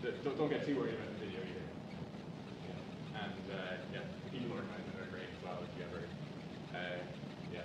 d- Don't, don't get too worried about the video either. Yeah. And uh, yeah, the people organizing it are great as well. If you ever uh, yeah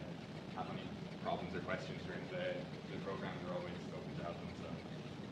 have any problems or questions during the, the program, they're always open to help them. So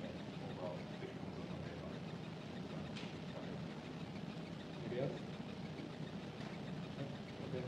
yeah, overall, I think it comes up okay. So, Anybody else? Okay.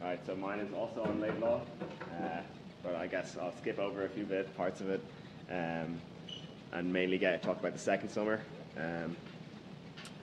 All right, so mine is also on Laidlaw, uh, but I guess I'll skip over a few bit parts of it, um, and mainly get talk about the second summer. Um,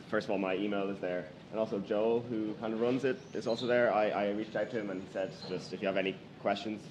first of all, my email is there, and also Joel, who kind of runs it, is also there. I, I reached out to him and he said, just if you have any questions,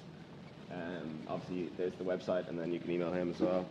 um, obviously there's the website, and then you can email him as well.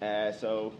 Uh, so,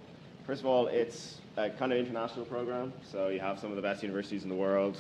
first of all, it's a kind of international program. So you have some of the best universities in the world,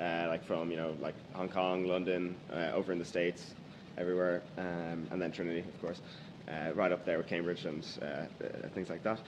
uh, like from you know like Hong Kong, London, uh, over in the states, everywhere, um, and then Trinity, of course, uh, right up there with Cambridge and uh, uh, things like that.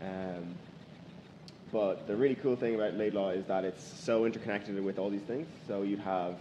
Um, but the really cool thing about Laidlaw is that it's so interconnected with all these things. So you'd have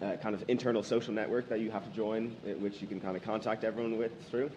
a kind of internal social network that you have to join, uh, which you can kind of contact everyone with through.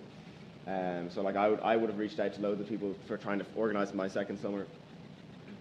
Um, so like I would, I would have reached out to loads of people for trying to organize my second summer.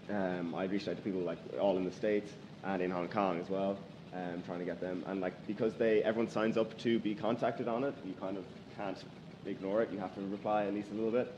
Um, I reached out to people like all in the states and in Hong Kong as well, um, trying to get them. And like because they everyone signs up to be contacted on it, you kind of can't ignore it. You have to reply at least a little bit.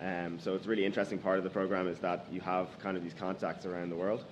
Um, so it's a really interesting part of the program is that you have kind of these contacts around the world.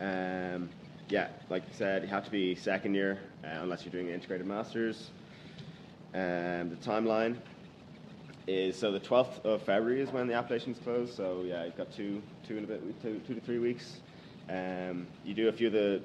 Um, yeah, like you said, you have to be second year uh, unless you're doing an integrated masters. Um, the timeline is so the 12th of February is when the applications close. So yeah, you've got two, two and a bit, two, two to three weeks. Um, you do a few of the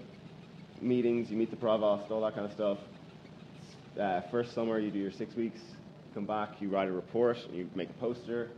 meetings, you meet the provost, all that kind of stuff. Uh, first summer, you do your six weeks. Come back, you write a report, you make a poster,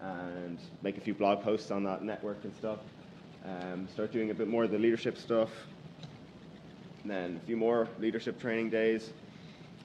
and make a few blog posts on that network and stuff. Um, start doing a bit more of the leadership stuff. And then a few more leadership training days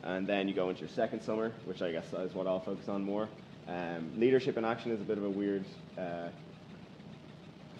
and then you go into your second summer, which I guess is what I'll focus on more. Um, leadership in action is a bit of a weird uh,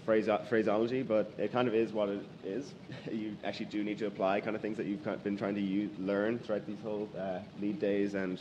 phrase- phraseology, but it kind of is what it is. you actually do need to apply kind of things that you've been trying to use, learn throughout these whole uh, lead days and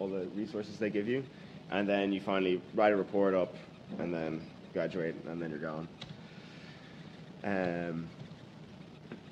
all the resources they give you, and then you finally write a report up, and then graduate, and then you're gone. Um,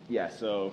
yeah, so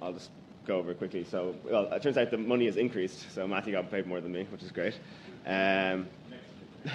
I'll just go over quickly. So, well, it turns out the money has increased, so Matthew got paid more than me, which is great. Um,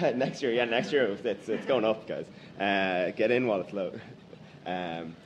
next year, yeah, next year it's, it's going up, guys. Uh, get in while it's low. Um,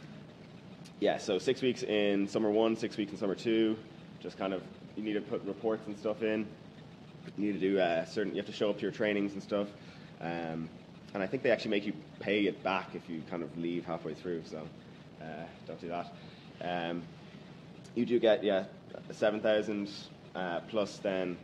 yeah, so six weeks in summer one, six weeks in summer two. Just kind of you need to put reports and stuff in. You need to do uh, certain. You have to show up to your trainings and stuff. Um, and I think they actually make you pay it back if you kind of leave halfway through. So uh, don't do that. Um, you do get yeah seven thousand uh, plus then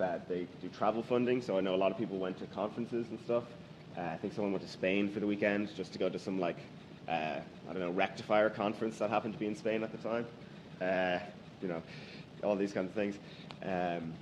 that they do travel funding. So I know a lot of people went to conferences and stuff. Uh, I think someone went to Spain for the weekend just to go to some like uh, I don't know rectifier conference that happened to be in Spain at the time. Uh, you know, all these kinds of things. Um,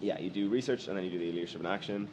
yeah, you do research and then you do the leadership in action.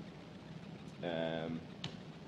Um,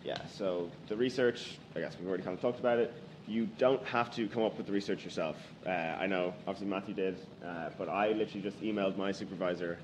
yeah, so the research, I guess we've already kind of talked about it you don't have to come up with the research yourself. Uh, I know, obviously Matthew did, uh, but I literally just emailed my supervisor.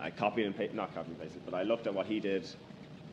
I copied and pasted, not copied and pasted, but I looked at what he did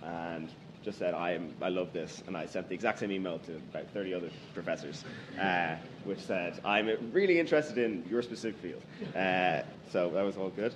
and just said, I, am, I love this. And I sent the exact same email to about 30 other professors, uh, which said, I'm really interested in your specific field. Uh, so that was all good.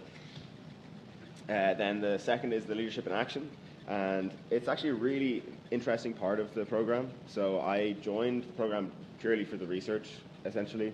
Uh, then the second is the leadership in action and it's actually a really interesting part of the program. So I joined the program purely for the research, essentially.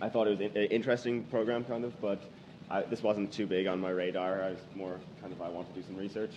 I thought it was an interesting program, kind of, but I, this wasn't too big on my radar. I was more kind of I want to do some research,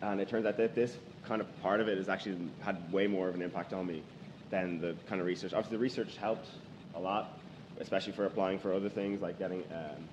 and it turns out that this kind of part of it has actually had way more of an impact on me than the kind of research. Obviously, the research helped a lot, especially for applying for other things like getting um,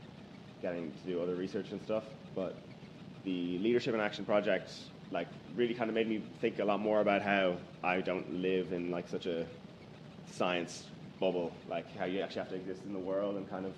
getting to do other research and stuff. But the Leadership and Action project like really kind of made me think a lot more about how I don't live in like such a science bubble, like how you actually have to exist in the world and kind of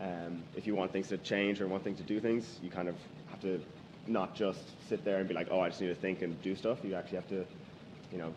um, if you want things to change or want things to do things, you kind of have to not just sit there and be like, oh, I just need to think and do stuff. You actually have to, you know,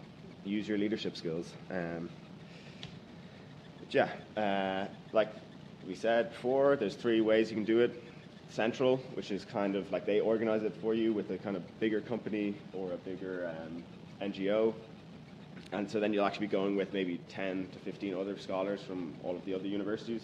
use your leadership skills. Um, yeah, uh, like we said before, there's three ways you can do it central, which is kind of like they organize it for you with a kind of bigger company or a bigger um, NGO. And so then you'll actually be going with maybe 10 to 15 other scholars from all of the other universities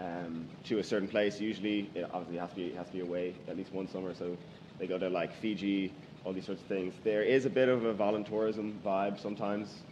um, to a certain place. Usually, it obviously has to be has to be away at least one summer. So they go to like Fiji, all these sorts of things. There is a bit of a voluntourism vibe sometimes.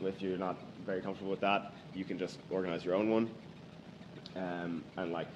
If you're not very comfortable with that, you can just organize your own one. Um, and like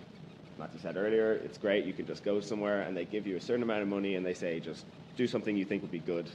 Matthew said earlier, it's great. You can just go somewhere and they give you a certain amount of money and they say just do something you think would be good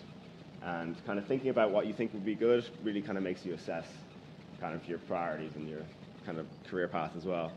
And kind of thinking about what you think would be good really kind of makes you assess kind of your priorities and your kind of career path as well.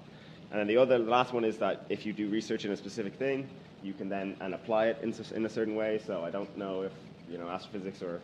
And then the other, the last one is that if you do research in a specific thing, you can then and apply it in, in a certain way. So I don't know if you know astrophysics or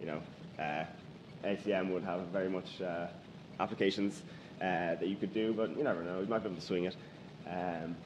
you know uh, ACM would have very much uh, applications uh, that you could do, but you never know. You might be able to swing it. Um,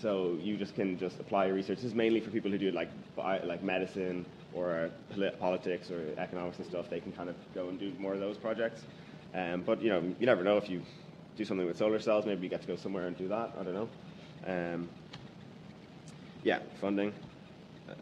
so you just can just apply your research. This is mainly for people who do like like medicine or polit- politics or economics and stuff. They can kind of go and do more of those projects. Um, but you know, you never know if you do something with solar cells. Maybe you get to go somewhere and do that. I don't know. Um, yeah, funding. Uh,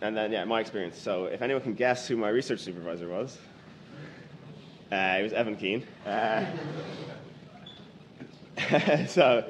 and then yeah, my experience. So if anyone can guess who my research supervisor was, uh, it was Evan Keane. Uh, so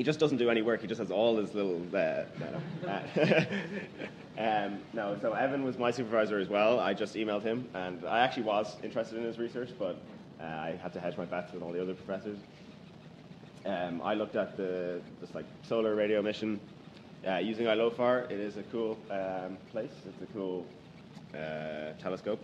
he just doesn't do any work. He just has all his little. Uh, no, uh, um, no, so Evan was my supervisor as well. I just emailed him, and I actually was interested in his research, but uh, I had to hedge my bets with all the other professors. Um, I looked at the just like solar radio mission uh, using ILOFAR. It is a cool um, place. It's a cool uh, telescope,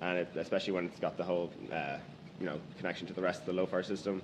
and it, especially when it's got the whole uh, you know connection to the rest of the LOFAR system.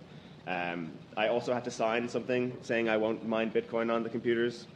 Um, I also had to sign something saying I won't mine Bitcoin on the computers,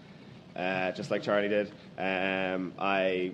uh, just like Charlie did. Um, I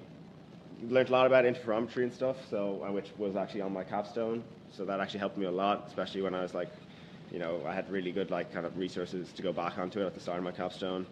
learned a lot about interferometry and stuff, so uh, which was actually on my capstone. So that actually helped me a lot, especially when I was like, you know, I had really good like kind of resources to go back onto it at the start of my capstone.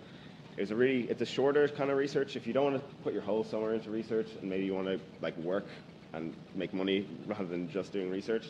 It was a really, it's a shorter kind of research. If you don't want to put your whole summer into research and maybe you want to like work and make money rather than just doing research,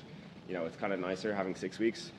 you know, it's kind of nicer having six weeks.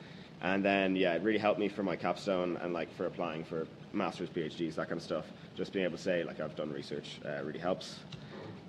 And then, yeah, it really helped me for my capstone and like for applying for masters, PhDs, that kind of stuff. Just being able to say like I've done research uh, really helps.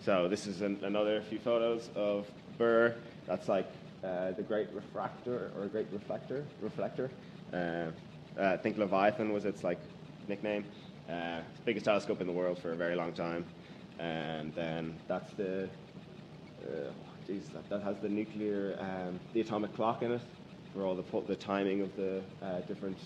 So this is an, another few photos of Birr. That's like uh, the Great Refractor or Great Reflector. Reflector. Uh, uh, I think Leviathan was its like nickname. Uh, biggest telescope in the world for a very long time. And then that's the uh, geez, that, that has the nuclear, um, the atomic clock in it for all the the timing of the uh, different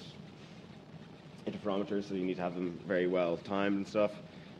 interferometers. So you need to have them very well timed and stuff.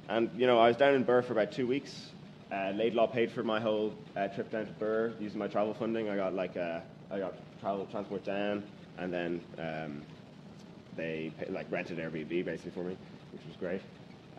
And you know, I was down in Birr for about two weeks. Uh, Laidlaw paid for my whole uh, trip down to Birr using my travel funding. I got like uh, I got travel transport down, and then um, they pay, like rented Airbnb basically for me, which was great.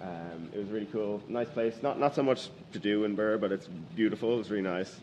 Um, it was really cool, nice place. Not not so much to do in Birr, but it's beautiful. It's really nice,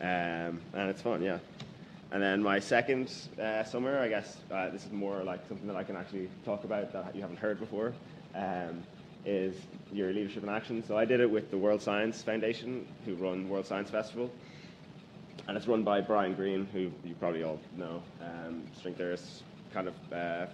um, and it's fun. Yeah. And then my second uh, summer, I guess uh, this is more like something that I can actually talk about that you haven't heard before, um, is your leadership in action. So I did it with the World Science Foundation, who run World Science Festival, and it's run by Brian Greene, who you probably all know, um, string theorist, kind of, uh,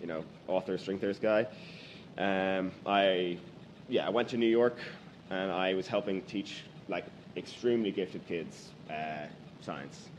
you know, author, string theorist guy. Um, I, yeah, I went to New York, and I was helping teach like extremely gifted kids uh, science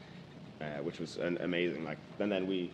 uh, which was an amazing. Like, and then we,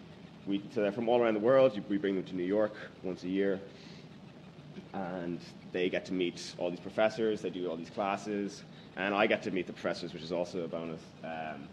we so they're from all around the world. We bring them to New York once a year, and they get to meet all these professors. They do all these classes, and I get to meet the professors, which is also a bonus. Um,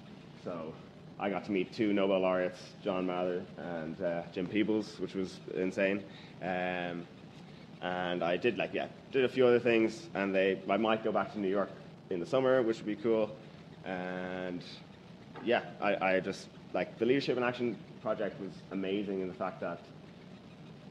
so I got to meet two Nobel laureates, John Mather and uh, Jim Peebles, which was insane. Um, and I did like yeah, did a few other things, and they I might go back to New York in the summer, which would be cool. And yeah, I, I just like the leadership in action project was amazing in the fact that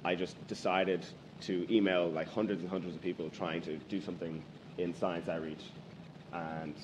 I just decided to email like hundreds and hundreds of people trying to do something in science outreach, and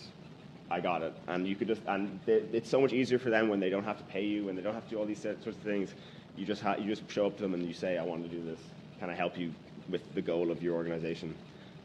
I got it. And you could just and they, it's so much easier for them when they don't have to pay you, when they don't have to do all these sorts of things. You just ha- you just show up to them and you say, I want to do this. Can I help you with the goal of your organization?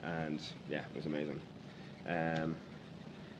And yeah, it was amazing. Um,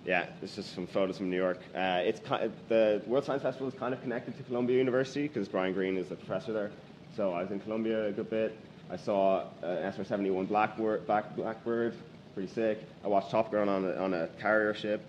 yeah, this is some photos from New York. Uh, it's the World Science Festival is kind of connected to Columbia University because Brian Greene is the professor there. So I was in Columbia a good bit. I saw uh, SR-71 Blackbird, Black, Blackbird, pretty sick. I watched Top Gun on a, on a carrier ship.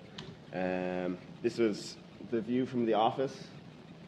Um, this was the view from the office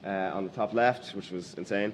uh, on the top left, which was insane.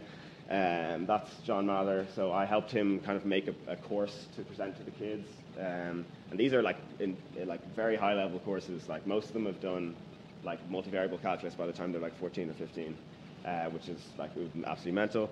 Um, that's John Mather. So I helped him kind of make a, a course to present to the kids. Um, and these are like in, in like very high level courses. Like most of them have done like multivariable calculus by the time they're like 14 or 15, uh, which is like absolutely mental.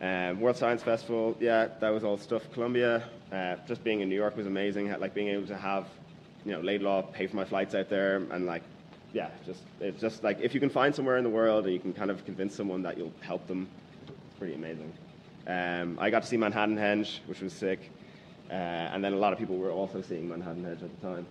Um, World Science Festival, yeah, that was all stuff. Columbia, uh, just being in New York was amazing. Like being able to have, you know, Laidlaw pay for my flights out there, and like, yeah, just it's just like if you can find somewhere in the world and you can kind of convince someone that you'll help them, it's pretty amazing. Um, I got to see Manhattan Henge, which was sick, uh, and then a lot of people were also seeing Manhattan Henge at the time.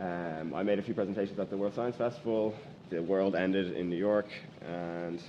Um, I made a few presentations at the World Science Festival. The world ended in New York, and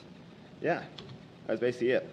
yeah, that was basically it.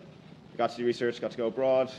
I got to do research, got to go abroad,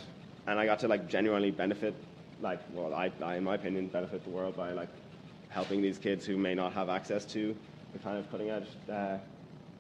and I got to like genuinely benefit, like, well, I, I in my opinion, benefit the world by like helping these kids who may not have access to the kind of cutting edge uh,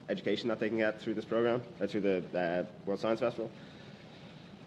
education that they can get through this program, uh, through the uh, World Science Festival.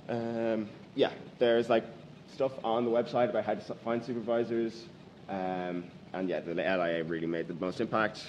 Um, yeah, there's like stuff on the website about how to find supervisors, um, and yeah, the LIA really made the most impact.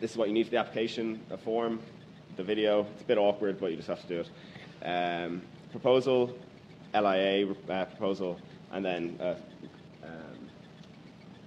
This is what you need for the application: a form, the video. It's a bit awkward, but you just have to do it. Um, proposal, LIA uh, proposal, and then uh, um,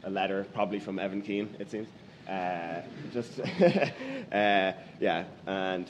a letter, probably from Evan Keane, it seems. Uh, just, uh, yeah, and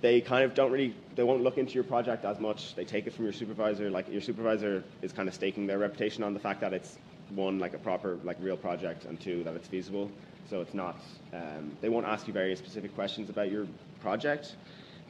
they kind of don't really, they won't look into your project as much. They take it from your supervisor. Like your supervisor is kind of staking their reputation on the fact that it's one, like a proper, like real project, and two, that it's feasible. So it's not, um, they won't ask you very specific questions about your project,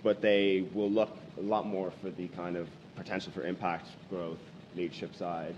but they will look a lot more for the kind of potential for impact, growth, leadership side.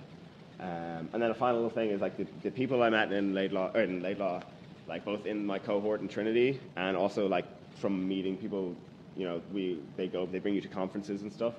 Um, and then a final thing is like the, the people I met in Laidlaw, or in Laidlaw, like both in my cohort in Trinity and also like from meeting people, you know, we they go they bring you to conferences and stuff,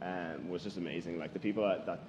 um, was just amazing. Like the people that, that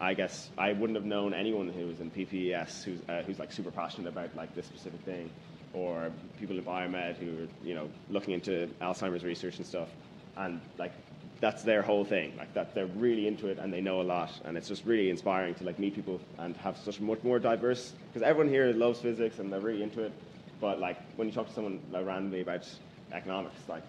I guess I wouldn't have known anyone who was in PPES who's uh, who's like super passionate about like this specific thing, or people in biomed who are you know looking into Alzheimer's research and stuff, and like that's their whole thing. Like that they're really into it and they know a lot, and it's just really inspiring to like meet people and have such much more diverse. Because everyone here loves physics and they're really into it, but like when you talk to someone randomly about economics, like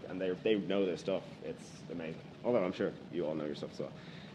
and they they know their stuff, it's amazing. Although I'm sure you all know your stuff as well.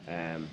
Um,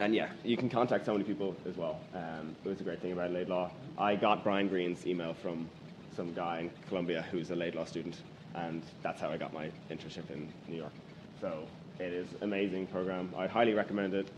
and yeah, you can contact so many people as well. Um, it was a great thing about Laidlaw. I got Brian Greene's email from some guy in Columbia who's a Laidlaw student, and that's how I got my internship in New York. So it is amazing program. I highly recommend it,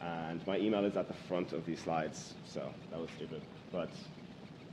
and my email is at the front of these slides. So that was stupid, but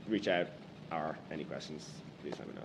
reach out or any questions, please let me know.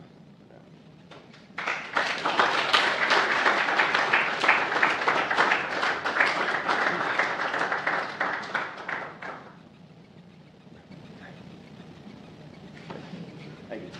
Thank you.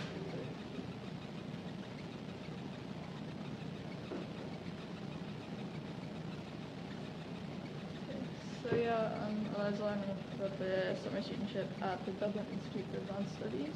So yeah, I'm Eliza. I'm the summer studentship at the Dublin Institute for Advanced Studies.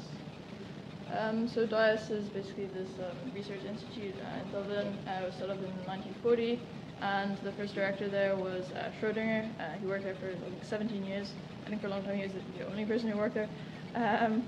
Um, so DIAS is basically this um, research institute in Dublin. Uh, it was set up in 1940, and the first director there was uh, Schrodinger. Uh, he worked there for like 17 years. I think for a long time he was the only person who worked there. Um,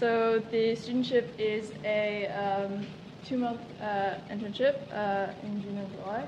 so the studentship is a um, two-month uh, internship uh, in June and July.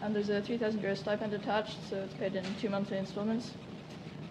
And there's a 3,000 euro stipend attached, so it's paid in two monthly installments.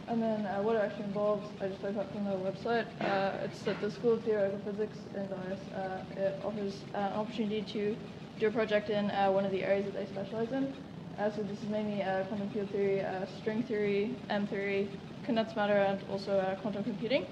And then uh, what it actually involves, I just looked up from the website. Uh, it's at the School of Theoretical Physics in DIAS. Uh, it offers an opportunity to do a project in uh, one of the areas that they specialize in. Uh, so this is mainly uh, quantum field theory, string theory, M theory, condensed matter, and also quantum computing.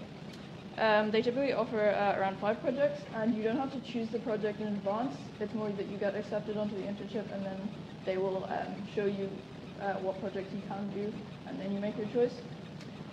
Um, they typically offer uh, around five projects, and you don't have to choose the project in advance. It's more that you get accepted onto the internship, and then they will um, show you uh, what projects you can do, and then you make your choice.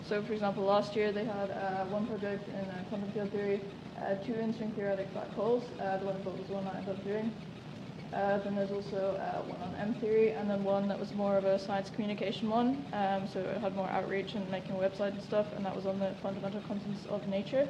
So, for example, last year they had uh, one project in uh, quantum field theory, uh, two in string theoretic black holes. Uh, the one above was the one I ended up doing. Then there's also uh, one on M theory, and then one that was more of a science communication one. Um, so it had more outreach and making a website and stuff, and that was on the fundamental constants of nature.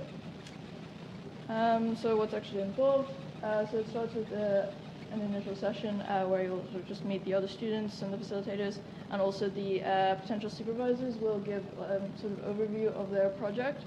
Um, so what's actually involved? So it starts with uh, an initial session uh, where you'll sort of just meet the other students and the facilitators, and also the uh, potential supervisors will give um, sort of overview of their project,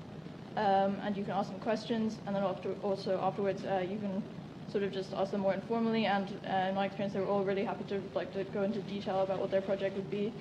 um, and you can ask them questions, and then after, also afterwards uh, you can sort of just ask them more informally. And uh, in my experience, they were all really happy to like to go into detail about what their project would be.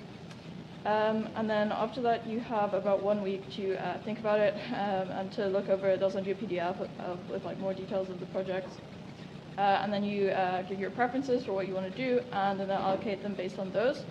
Um, and then after that, you have about one week to uh, think about it um, and to look over. They'll send you a PDF of, of, with like more details of the project. Uh, and then you uh, give your preferences for what you want to do, and then allocate them based on those.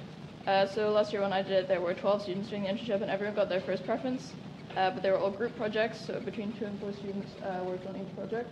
Uh, so last year when I did it, there were 12 students doing the internship, and everyone got their first preference. Uh, but they were all group projects, so between two and four students uh, worked on each project.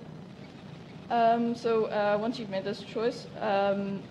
Um, so uh, once you've made this choice, um,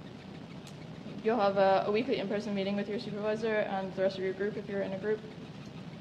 you'll have a, a weekly in-person meeting with your supervisor and the rest of your group if you're in a group.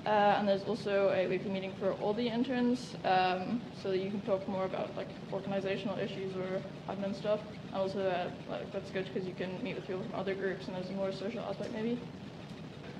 Uh, and there's also a weekly meeting for all the interns, um, so that you can talk more about like organizational issues or admin stuff. And also, uh, like, that's good because you can meet with people from other groups, and there's a more social aspect maybe.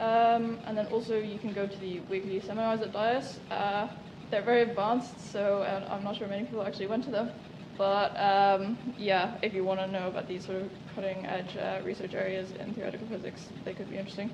Um, and then also you can go to the weekly seminars at DIAS. Uh, they're very advanced, so I'm not sure many people actually went to them. But um, yeah, if you want to know about these sort of cutting edge uh, research areas in theoretical physics, they could be interesting.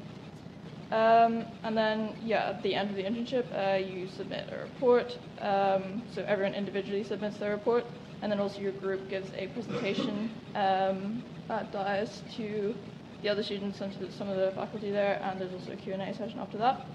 Um, and then, yeah, at the end of the internship, uh, you submit a report. Um, so everyone individually submits their report, and then also your group gives a presentation um, at DIAS to the other students and to some of the faculty there, and there's also a Q&A session after that.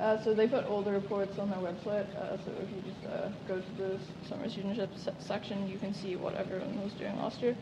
Uh, so they put all the reports on their website, uh, so if you just uh, go to the summer studentship se- section, you can see what everyone was doing last year.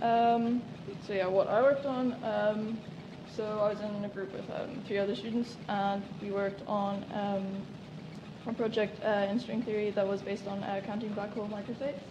Um, so yeah, what I worked on, um, so I was in a group with um, three other students, and we worked on um, a project uh, in string theory that was based on uh, counting black hole microstates.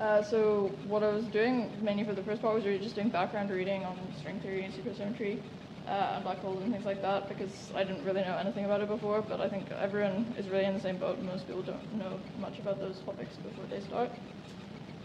Uh, so what I was doing mainly for the first part was really just doing background reading on string theory and supersymmetry uh, and black holes and things like that because I didn't really know anything about it before. But I think everyone is really in the same boat. Most people don't know much about those topics before they start.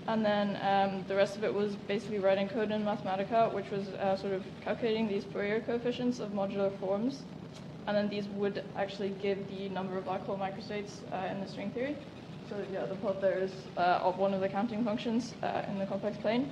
And then um, the rest of it was basically writing code in Mathematica, which was uh, sort of calculating these Fourier coefficients of modular forms. And then these would actually give the number of black hole microstates uh, in the string theory. So yeah, the plot there is uh, of one of the counting functions uh, in the complex plane.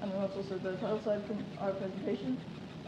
And then that's also the title slide from our presentation.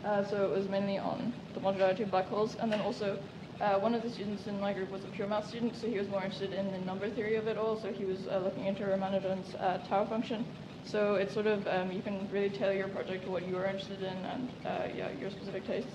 Uh, so it was mainly on the modularity of black holes. And then also uh, one of the students in my group was a pure math student, so he was more interested in the number theory of it all. So he was uh, looking into Ramanujan's uh, tau function. So it's sort of, um, you can really tailor your project to what you are interested in and uh, yeah, your specific tastes.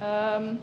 Um,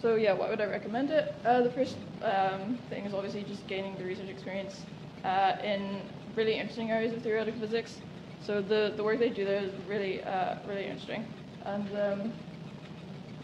so yeah, why would I recommend it? Uh, the first um, thing is obviously just gaining the research experience uh, in really interesting areas of theoretical physics. So the, the work they do there is really really interesting, and um,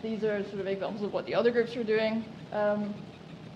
these are sort of examples of what the other groups were doing. Um,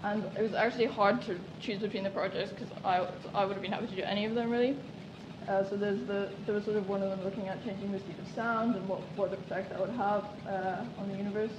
and it was actually hard to choose between the projects because I, I would have been happy to do any of them really. Uh, so there's the, there was sort of one of them looking at changing the speed of sound and what, what effect that would have uh, on the universe.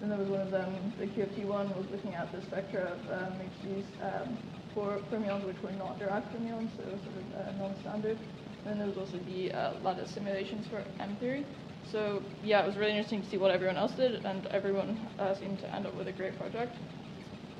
Then there was one of them, the QFT one, was looking at the spectra of um, HGs um, for fermions which were not Dirac fermions, so sort of uh, non-standard. Then there was also the uh, lattice simulations for M theory. So yeah, it was really interesting to see what everyone else did, and everyone uh, seemed to end up with a great project.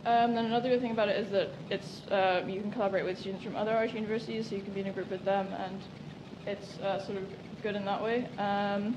Um, then another good thing about it is that it's uh, you can collaborate with students from other art universities, so you can be in a group with them, and it's uh, sort of good in that way. Um,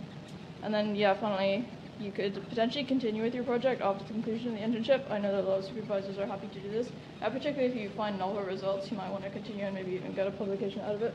and then yeah, finally, you could potentially continue with your project after the conclusion of the internship. I know that a lot of supervisors are happy to do this, uh, particularly if you find novel results, you might want to continue and maybe even get a publication out of it.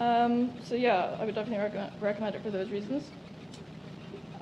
Um, so yeah, I would definitely recommend, recommend it for those reasons.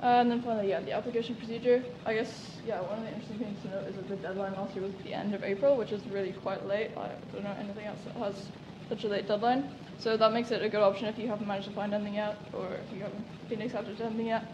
Uh, and then finally, yeah, the application procedure. I guess, yeah, one of the interesting things to note is that the deadline last year was the end of April, which is really quite late. I don't know anything else that has such a late deadline. So that makes it a good option if you haven't managed to find anything yet, or if you haven't been accepted to anything yet.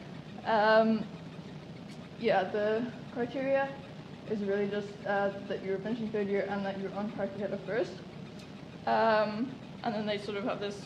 Um, yeah, the criteria is really just uh, that you're finishing third year and that you're on track to get a first. Um, and then they sort of have this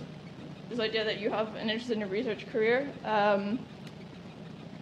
this idea that you have an interest in a research career. Um,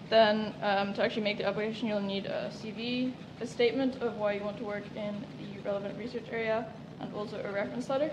then um, to actually make the application, you'll need a CV, a statement of why you want to work in the relevant research area, and also a reference letter.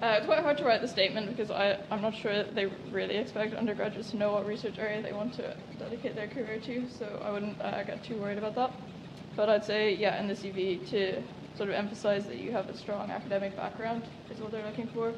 Uh, it's quite hard to write the statement because I, I'm not sure they really expect undergraduates to know what research area they want to dedicate their career to, so I wouldn't uh, get too worried about that. But I'd say, yeah, in the CV to sort of emphasize that you have a strong academic background is what they're looking for.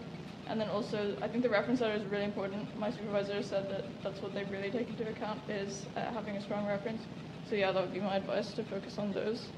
And then also, I think the reference letter is really important. My supervisor said that that's what they really take into account is uh, having a strong reference. So yeah, that would be my advice to focus on those.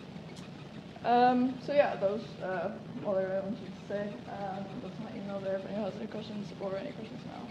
Um, so yeah, those uh, all I wanted to say. Um, that's my email there if anyone has any questions or any questions now.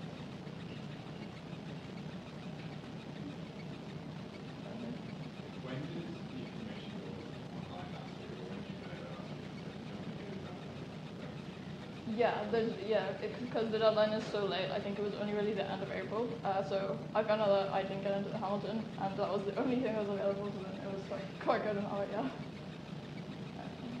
Yeah, there's yeah because the deadline is so late. I think it was only really the end of April. Uh, so I found out that I didn't get into the Hamilton, and that was the only thing that was available. So then it was like quite good and all right. Yeah. Um,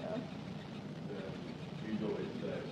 yeah. You go into that.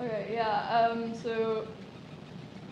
Okay, yeah. Um, so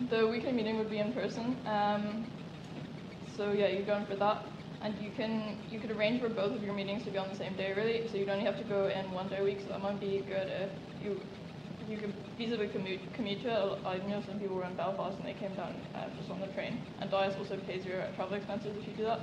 the weekly meeting would be in person. Um, so yeah, you go in for that, and you can you could arrange for both of your meetings to be on the same day, really. So you'd only have to go in one day a week. So that might be good if you you could feasibly commute commute to it. I know some people were in Belfast and they came down uh, just on the train, and DIAS also pays your travel expenses if you do that.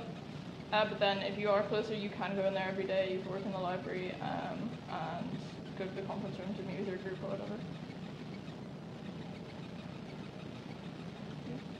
Uh, but then if you are closer, you can go in there every day. You can work in the library um, and go to the conference room to meet with your group or whatever.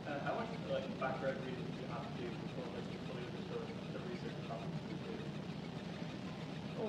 Uh, how much like background reading do you have to do before like, you fully understood the research topic?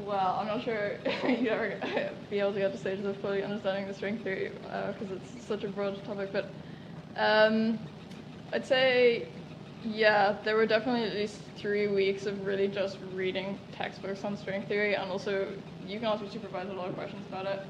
Well, I'm not sure you ever be able to get to stages of fully understanding the string theory because it's such a broad topic. But um, I'd say, yeah, there were definitely at least three weeks of really just reading textbooks on string theory, and also you can ask your supervisor a lot of questions about it.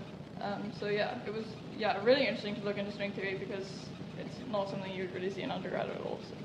Um, so yeah, it was yeah really interesting to look into string theory because it's not something you'd really see in undergrad at all. So.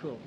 Cool.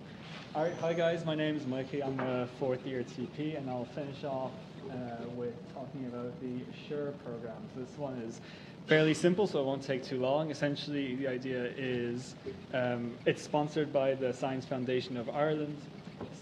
All right, hi guys, my name is Mikey. I'm a fourth year TP, and I'll finish off uh, with talking about the SURE program. So this one is fairly simple, so it won't take too long. Essentially, the idea is um, it's sponsored by the Science Foundation of Ireland.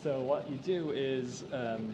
So what you do is um,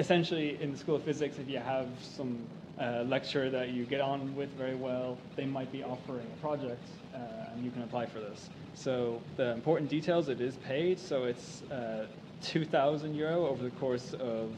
essentially in the School of Physics, if you have some lecturer that you get on with very well, they might be offering a project uh, and you can apply for this. So the important details, it is paid, so it's uh, 2,000 euro over the course of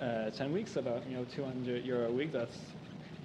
uh, 10 weeks, about you know 200 euro a week. That's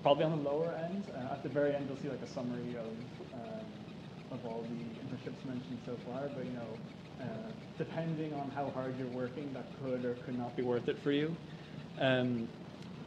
probably on the lower end. Uh, at the very end, you'll see like a summary of um, of all the internships mentioned so far. But you know, uh, depending on how hard you're working, that could or could not be worth it for you. Um,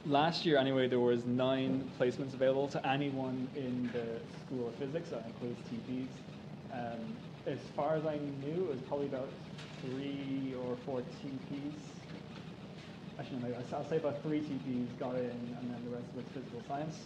last year, anyway, there was nine placements available to anyone in the School of Physics. That includes TPs. Um, as far as I knew, it was probably about three or four TPs. Actually, no, I'll say about three TPs got in, and then the rest was physical science.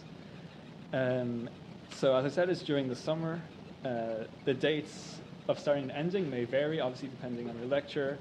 Um, so, as I said, it's during the summer. Uh, the dates of starting and ending may vary, obviously, depending on your lecture,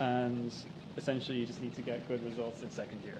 and essentially, you just need to get good results in second year.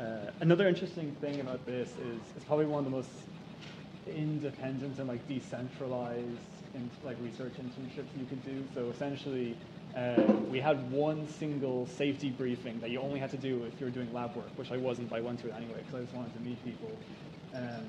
Uh, another interesting thing about this is it's probably one of the most independent and like decentralized in, like research internships you could do. So essentially, uh, we had one single safety briefing that you only had to do if you were doing lab work, which I wasn't, but I went to it anyway because I just wanted to meet people. Um,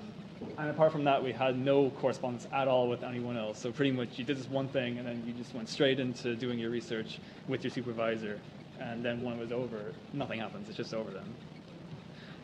and apart from that, we had no correspondence at all with anyone else. So pretty much, you did this one thing, and then you just went straight into doing your research with your supervisor. And then when it was over, nothing happens. It's just over then.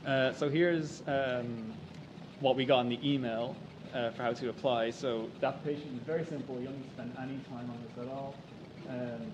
Uh, so here's um, what we got in the email uh, for how to apply. So the application is very simple. You don't need to spend any time on this at all. Um,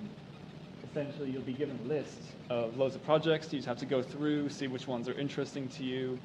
essentially, you'll be given a list of loads of projects. You just have to go through, see which ones are interesting to you,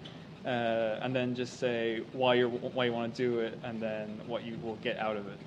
uh, and then just say why you why you want to do it, and then what you will get out of it.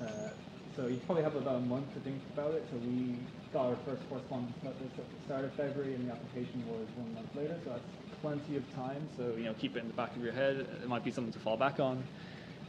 Uh, so you probably have about a month to think about it. So we got our first correspondence at the start of February, and the application was one month later. So that's plenty of time. So you know, keep it in the back of your head. It might be something to fall back on.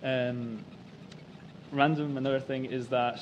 Um, random. Another thing is that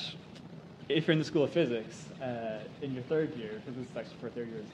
if you're in the School of Physics uh, in your third year, because this is actually for third years,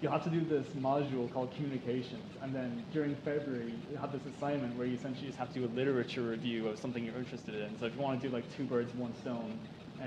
you'll have to do this module called communications, and then during February you have this assignment where you essentially just have to do a literature review of something you're interested in. So if you want to do like two birds, one stone, uh,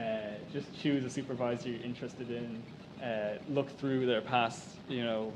just choose a supervisor you're interested in, uh, look through their past, you know,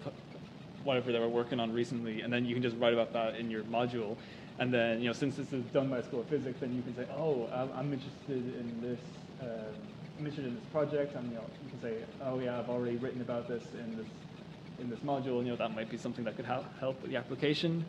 whatever they were working on recently, and then you can just write about that in your module. And then, you know, since this is done by School of Physics, then you can say, oh, I'm, interested in this. Uh, I'm interested in this project, and you know, you can say, oh yeah, I've already written about this in this in this module. You know, that might be something that could help help with the application.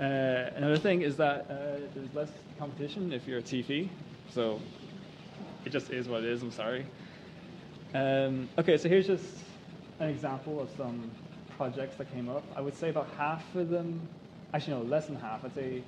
Uh, another thing is that uh, there's less competition if you're a TP, so it just is what it is. I'm sorry. Um, okay, so here's just an example of some projects that came up. I would say about half of them, actually no, less than half. I'd say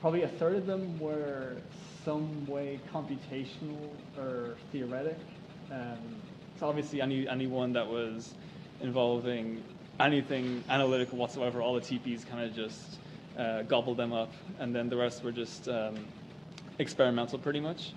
probably a third of them were some way computational or theoretic. Um, so obviously any anyone that was involving anything analytical whatsoever, all the TPs kind of just uh, gobbled them up, and then the rest were just um, experimental pretty much.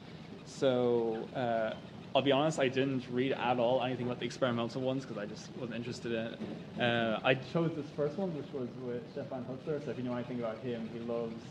So uh, I'll be honest, I didn't read at all anything about the experimental ones because I just wasn't interested in it. Uh, I chose this first one, which was with Stefan Hutzler. So if you know anything about him, he loves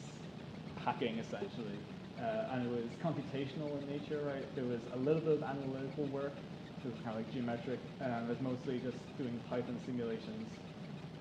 packing essentially. Uh, and it was computational in nature, right? There was a little bit of analytical work, which was kind of like geometric, and it was mostly just doing Python simulations.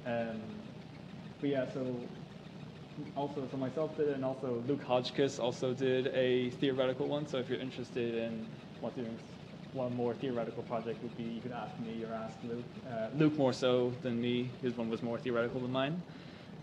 Um, but yeah, so also, so myself did it, and also Luke Hodgkiss also did a theoretical one. So if you're interested in what doing one more theoretical project would be, you could ask me or ask Luke. Uh, Luke more so than me. His one was more theoretical than mine.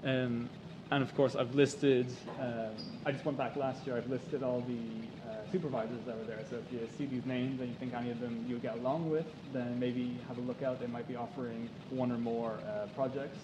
Um, and of course, I've listed. Um, I just went back last year. I've listed all the uh, supervisors that were there. So if you see these names and you think any of them you'll get along with, then maybe have a look out. They might be offering one or more uh, projects.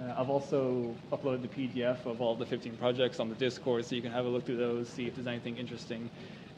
Uh, I've also uploaded the PDF of all the 15 projects on the Discord, so you can have a look through those, see if there's anything interesting.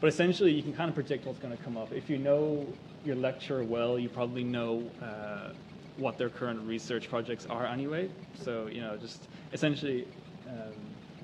But essentially, you can kind of predict what's going to come up. If you know your lecturer well, you probably know uh, what their current research projects are anyway. So you know, just essentially, um,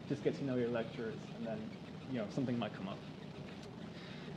just get to know your lecturers, and then you know something might come up.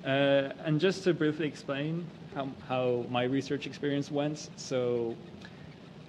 Uh, and just to briefly explain how, how my research experience went, so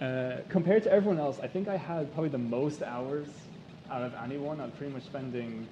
uh, compared to everyone else, I think I had probably the most hours out of anyone. I'm pretty much spending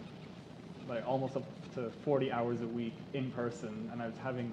like almost up to 40 hours a week in person, and I was having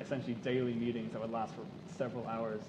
essentially daily meetings that would last for several hours.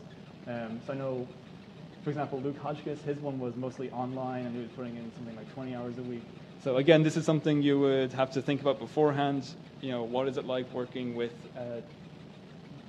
Um, so I know, for example, Luke Hodgkiss, his one was mostly online, and he was putting in something like 20 hours a week. So again, this is something you would have to think about beforehand. You know, what is it like working with uh,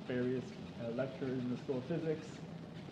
various uh, lecturers in the School of Physics?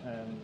Um,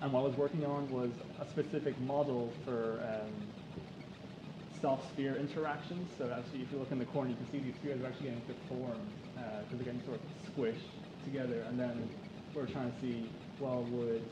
and what I was working on was a specific model for um, soft sphere interactions. So actually, if you look in the corner, you can see these spheres are actually getting deformed because uh, they're getting sort of squished together. And then we're trying to see, well, would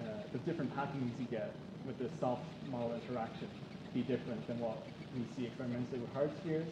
uh, the different patterns you get with this soft model interaction be different than what we see experimentally with hard spheres?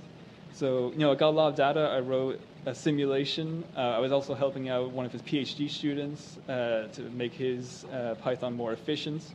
So, you know, I got a lot of data. I wrote a simulation. Uh, I was also helping out one of his PhD students uh, to make his uh, Python more efficient.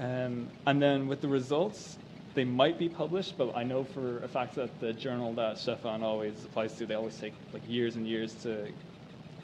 Um, and then with the results, they might be published, but I know for a fact that the journal that Stefan always applies to, they always take like years and years to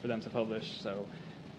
for them to publish. So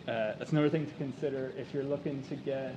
uh, that's another thing to consider. If you're looking to get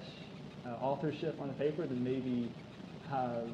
uh, authorship on a paper, then maybe have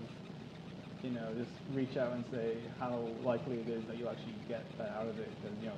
you know, just reach out and say how likely it is that you'll actually get that out of it. Because you know,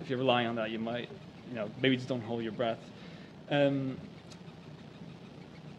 if you're relying on that, you might, you know, maybe just don't hold your breath. Um,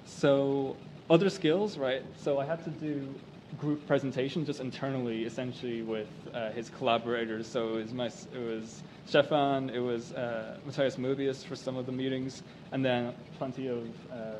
so other skills, right? So I had to do group presentation just internally, essentially with uh, his collaborators. So it was my, it was Stefan, it was uh, Matthias Mobius for some of the meetings, and then plenty of uh,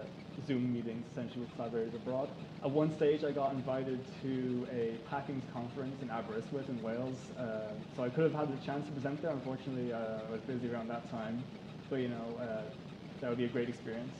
Zoom meetings essentially with collaborators abroad. At one stage, I got invited to a Packings conference in Aberystwyth in Wales, uh, so I could have had the chance to present there. Unfortunately, uh, I was busy around that time, but you know, uh, that would be a great experience.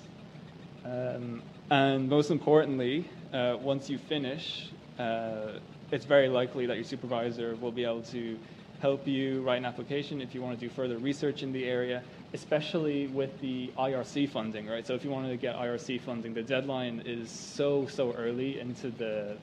Um, and most importantly, uh, once you finish, uh, it's very likely that your supervisor will be able to help you write an application if you want to do further research in the area, especially with the IRC funding, right? So if you wanted to get IRC funding, the deadline is so, so early into the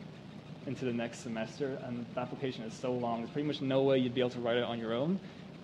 into the next semester, and the application is so long. There's pretty much no way you'd be able to write it on your own.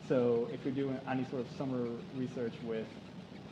So if you're doing any sort of summer research with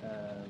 um,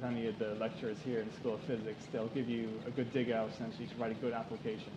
with any of the lecturers here in the School of Physics, they'll give you a good dig out essentially to write a good application.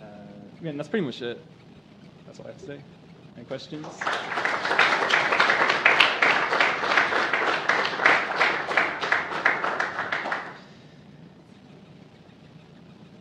Uh, yeah, and that's pretty much it. That's all I have to say. Any questions?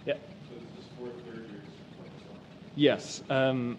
Yeah. So this is for third years. Yes. Um,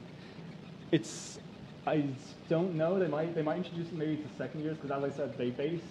it's. I don't know. They might. They might introduce it maybe to second years because, as I said, they based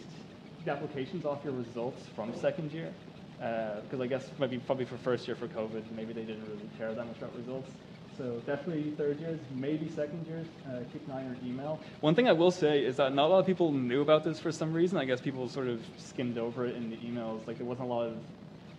applications off your results from second year. Because I guess maybe probably for first year for COVID, maybe they didn't really care that much about results. So definitely third years, maybe second years. Uh, keep an eye on your email. One thing I will say is that not a lot of people knew about this for some reason. I guess people sort of skimmed over it in the emails. Like there wasn't a lot of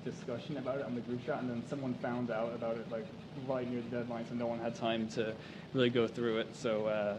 discussion about it on the group chat, and then someone found out about it like right near the deadline, so no one had time to really go through it. So uh,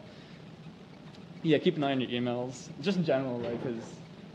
yeah, keep an eye on your emails. Just in general, like because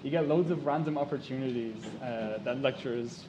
you get loads of random opportunities uh, that lecturers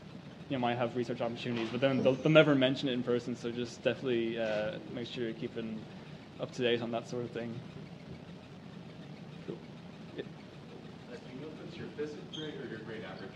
you know, might have research opportunities, but then they'll, they'll never mention it in person. So just definitely uh, make sure you're keeping up to date on that sort of thing. Cool. Yeah. Uh, do you know if it's your physics grade or your grade average?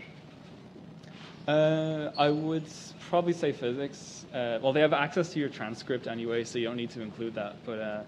Uh, I would probably say physics. Uh, well, they have access to your transcript anyway, so you don't need to include that. But uh,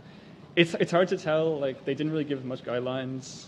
it's it's hard to tell. Like they didn't really give much guidelines.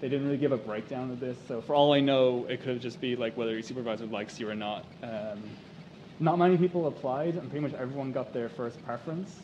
They didn't really give a breakdown of this. So for all I know, it could just be like whether your supervisor likes you or not. Um, not many people applied, and pretty much everyone got their first preference.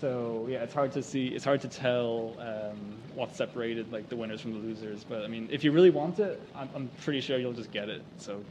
So yeah, it's hard to see. It's hard to tell um, what separated like the winners from the losers. But I mean, if you really want it, I'm, I'm pretty sure you'll just get it. So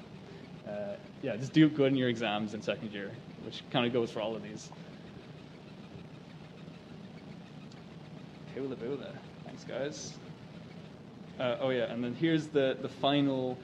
uh, yeah, just do good in your exams in second year, which kind of goes for all of these. Hula bula. Thanks, guys. Uh, oh yeah, and then here's the the final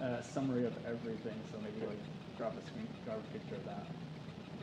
uh, summary of everything. So maybe like grab a screen, grab a picture of that.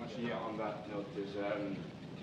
Actually, yeah, on that note, there's um,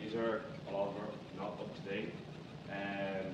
these are a lot of them not up to date. Um,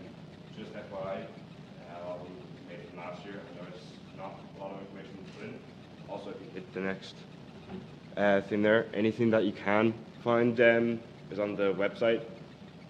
just FYI, uh, all them made from last year, and there's not a lot of information put in. Also, if you hit the next uh, thing there, anything that you can find um, is on the website.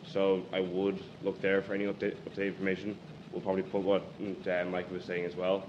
So I would look there for any update, update information. We'll probably put what uh, Mike was saying as well.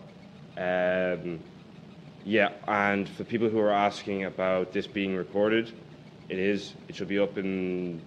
Um, yeah, and for people who are asking about this being recorded, it is. It should be up in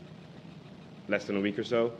less than a week or so,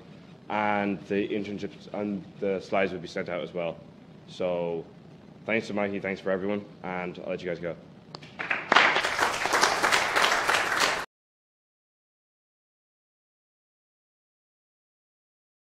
and the internships and the slides will be sent out as well. So, thanks to Mikey, thanks for everyone, and I'll let you guys go.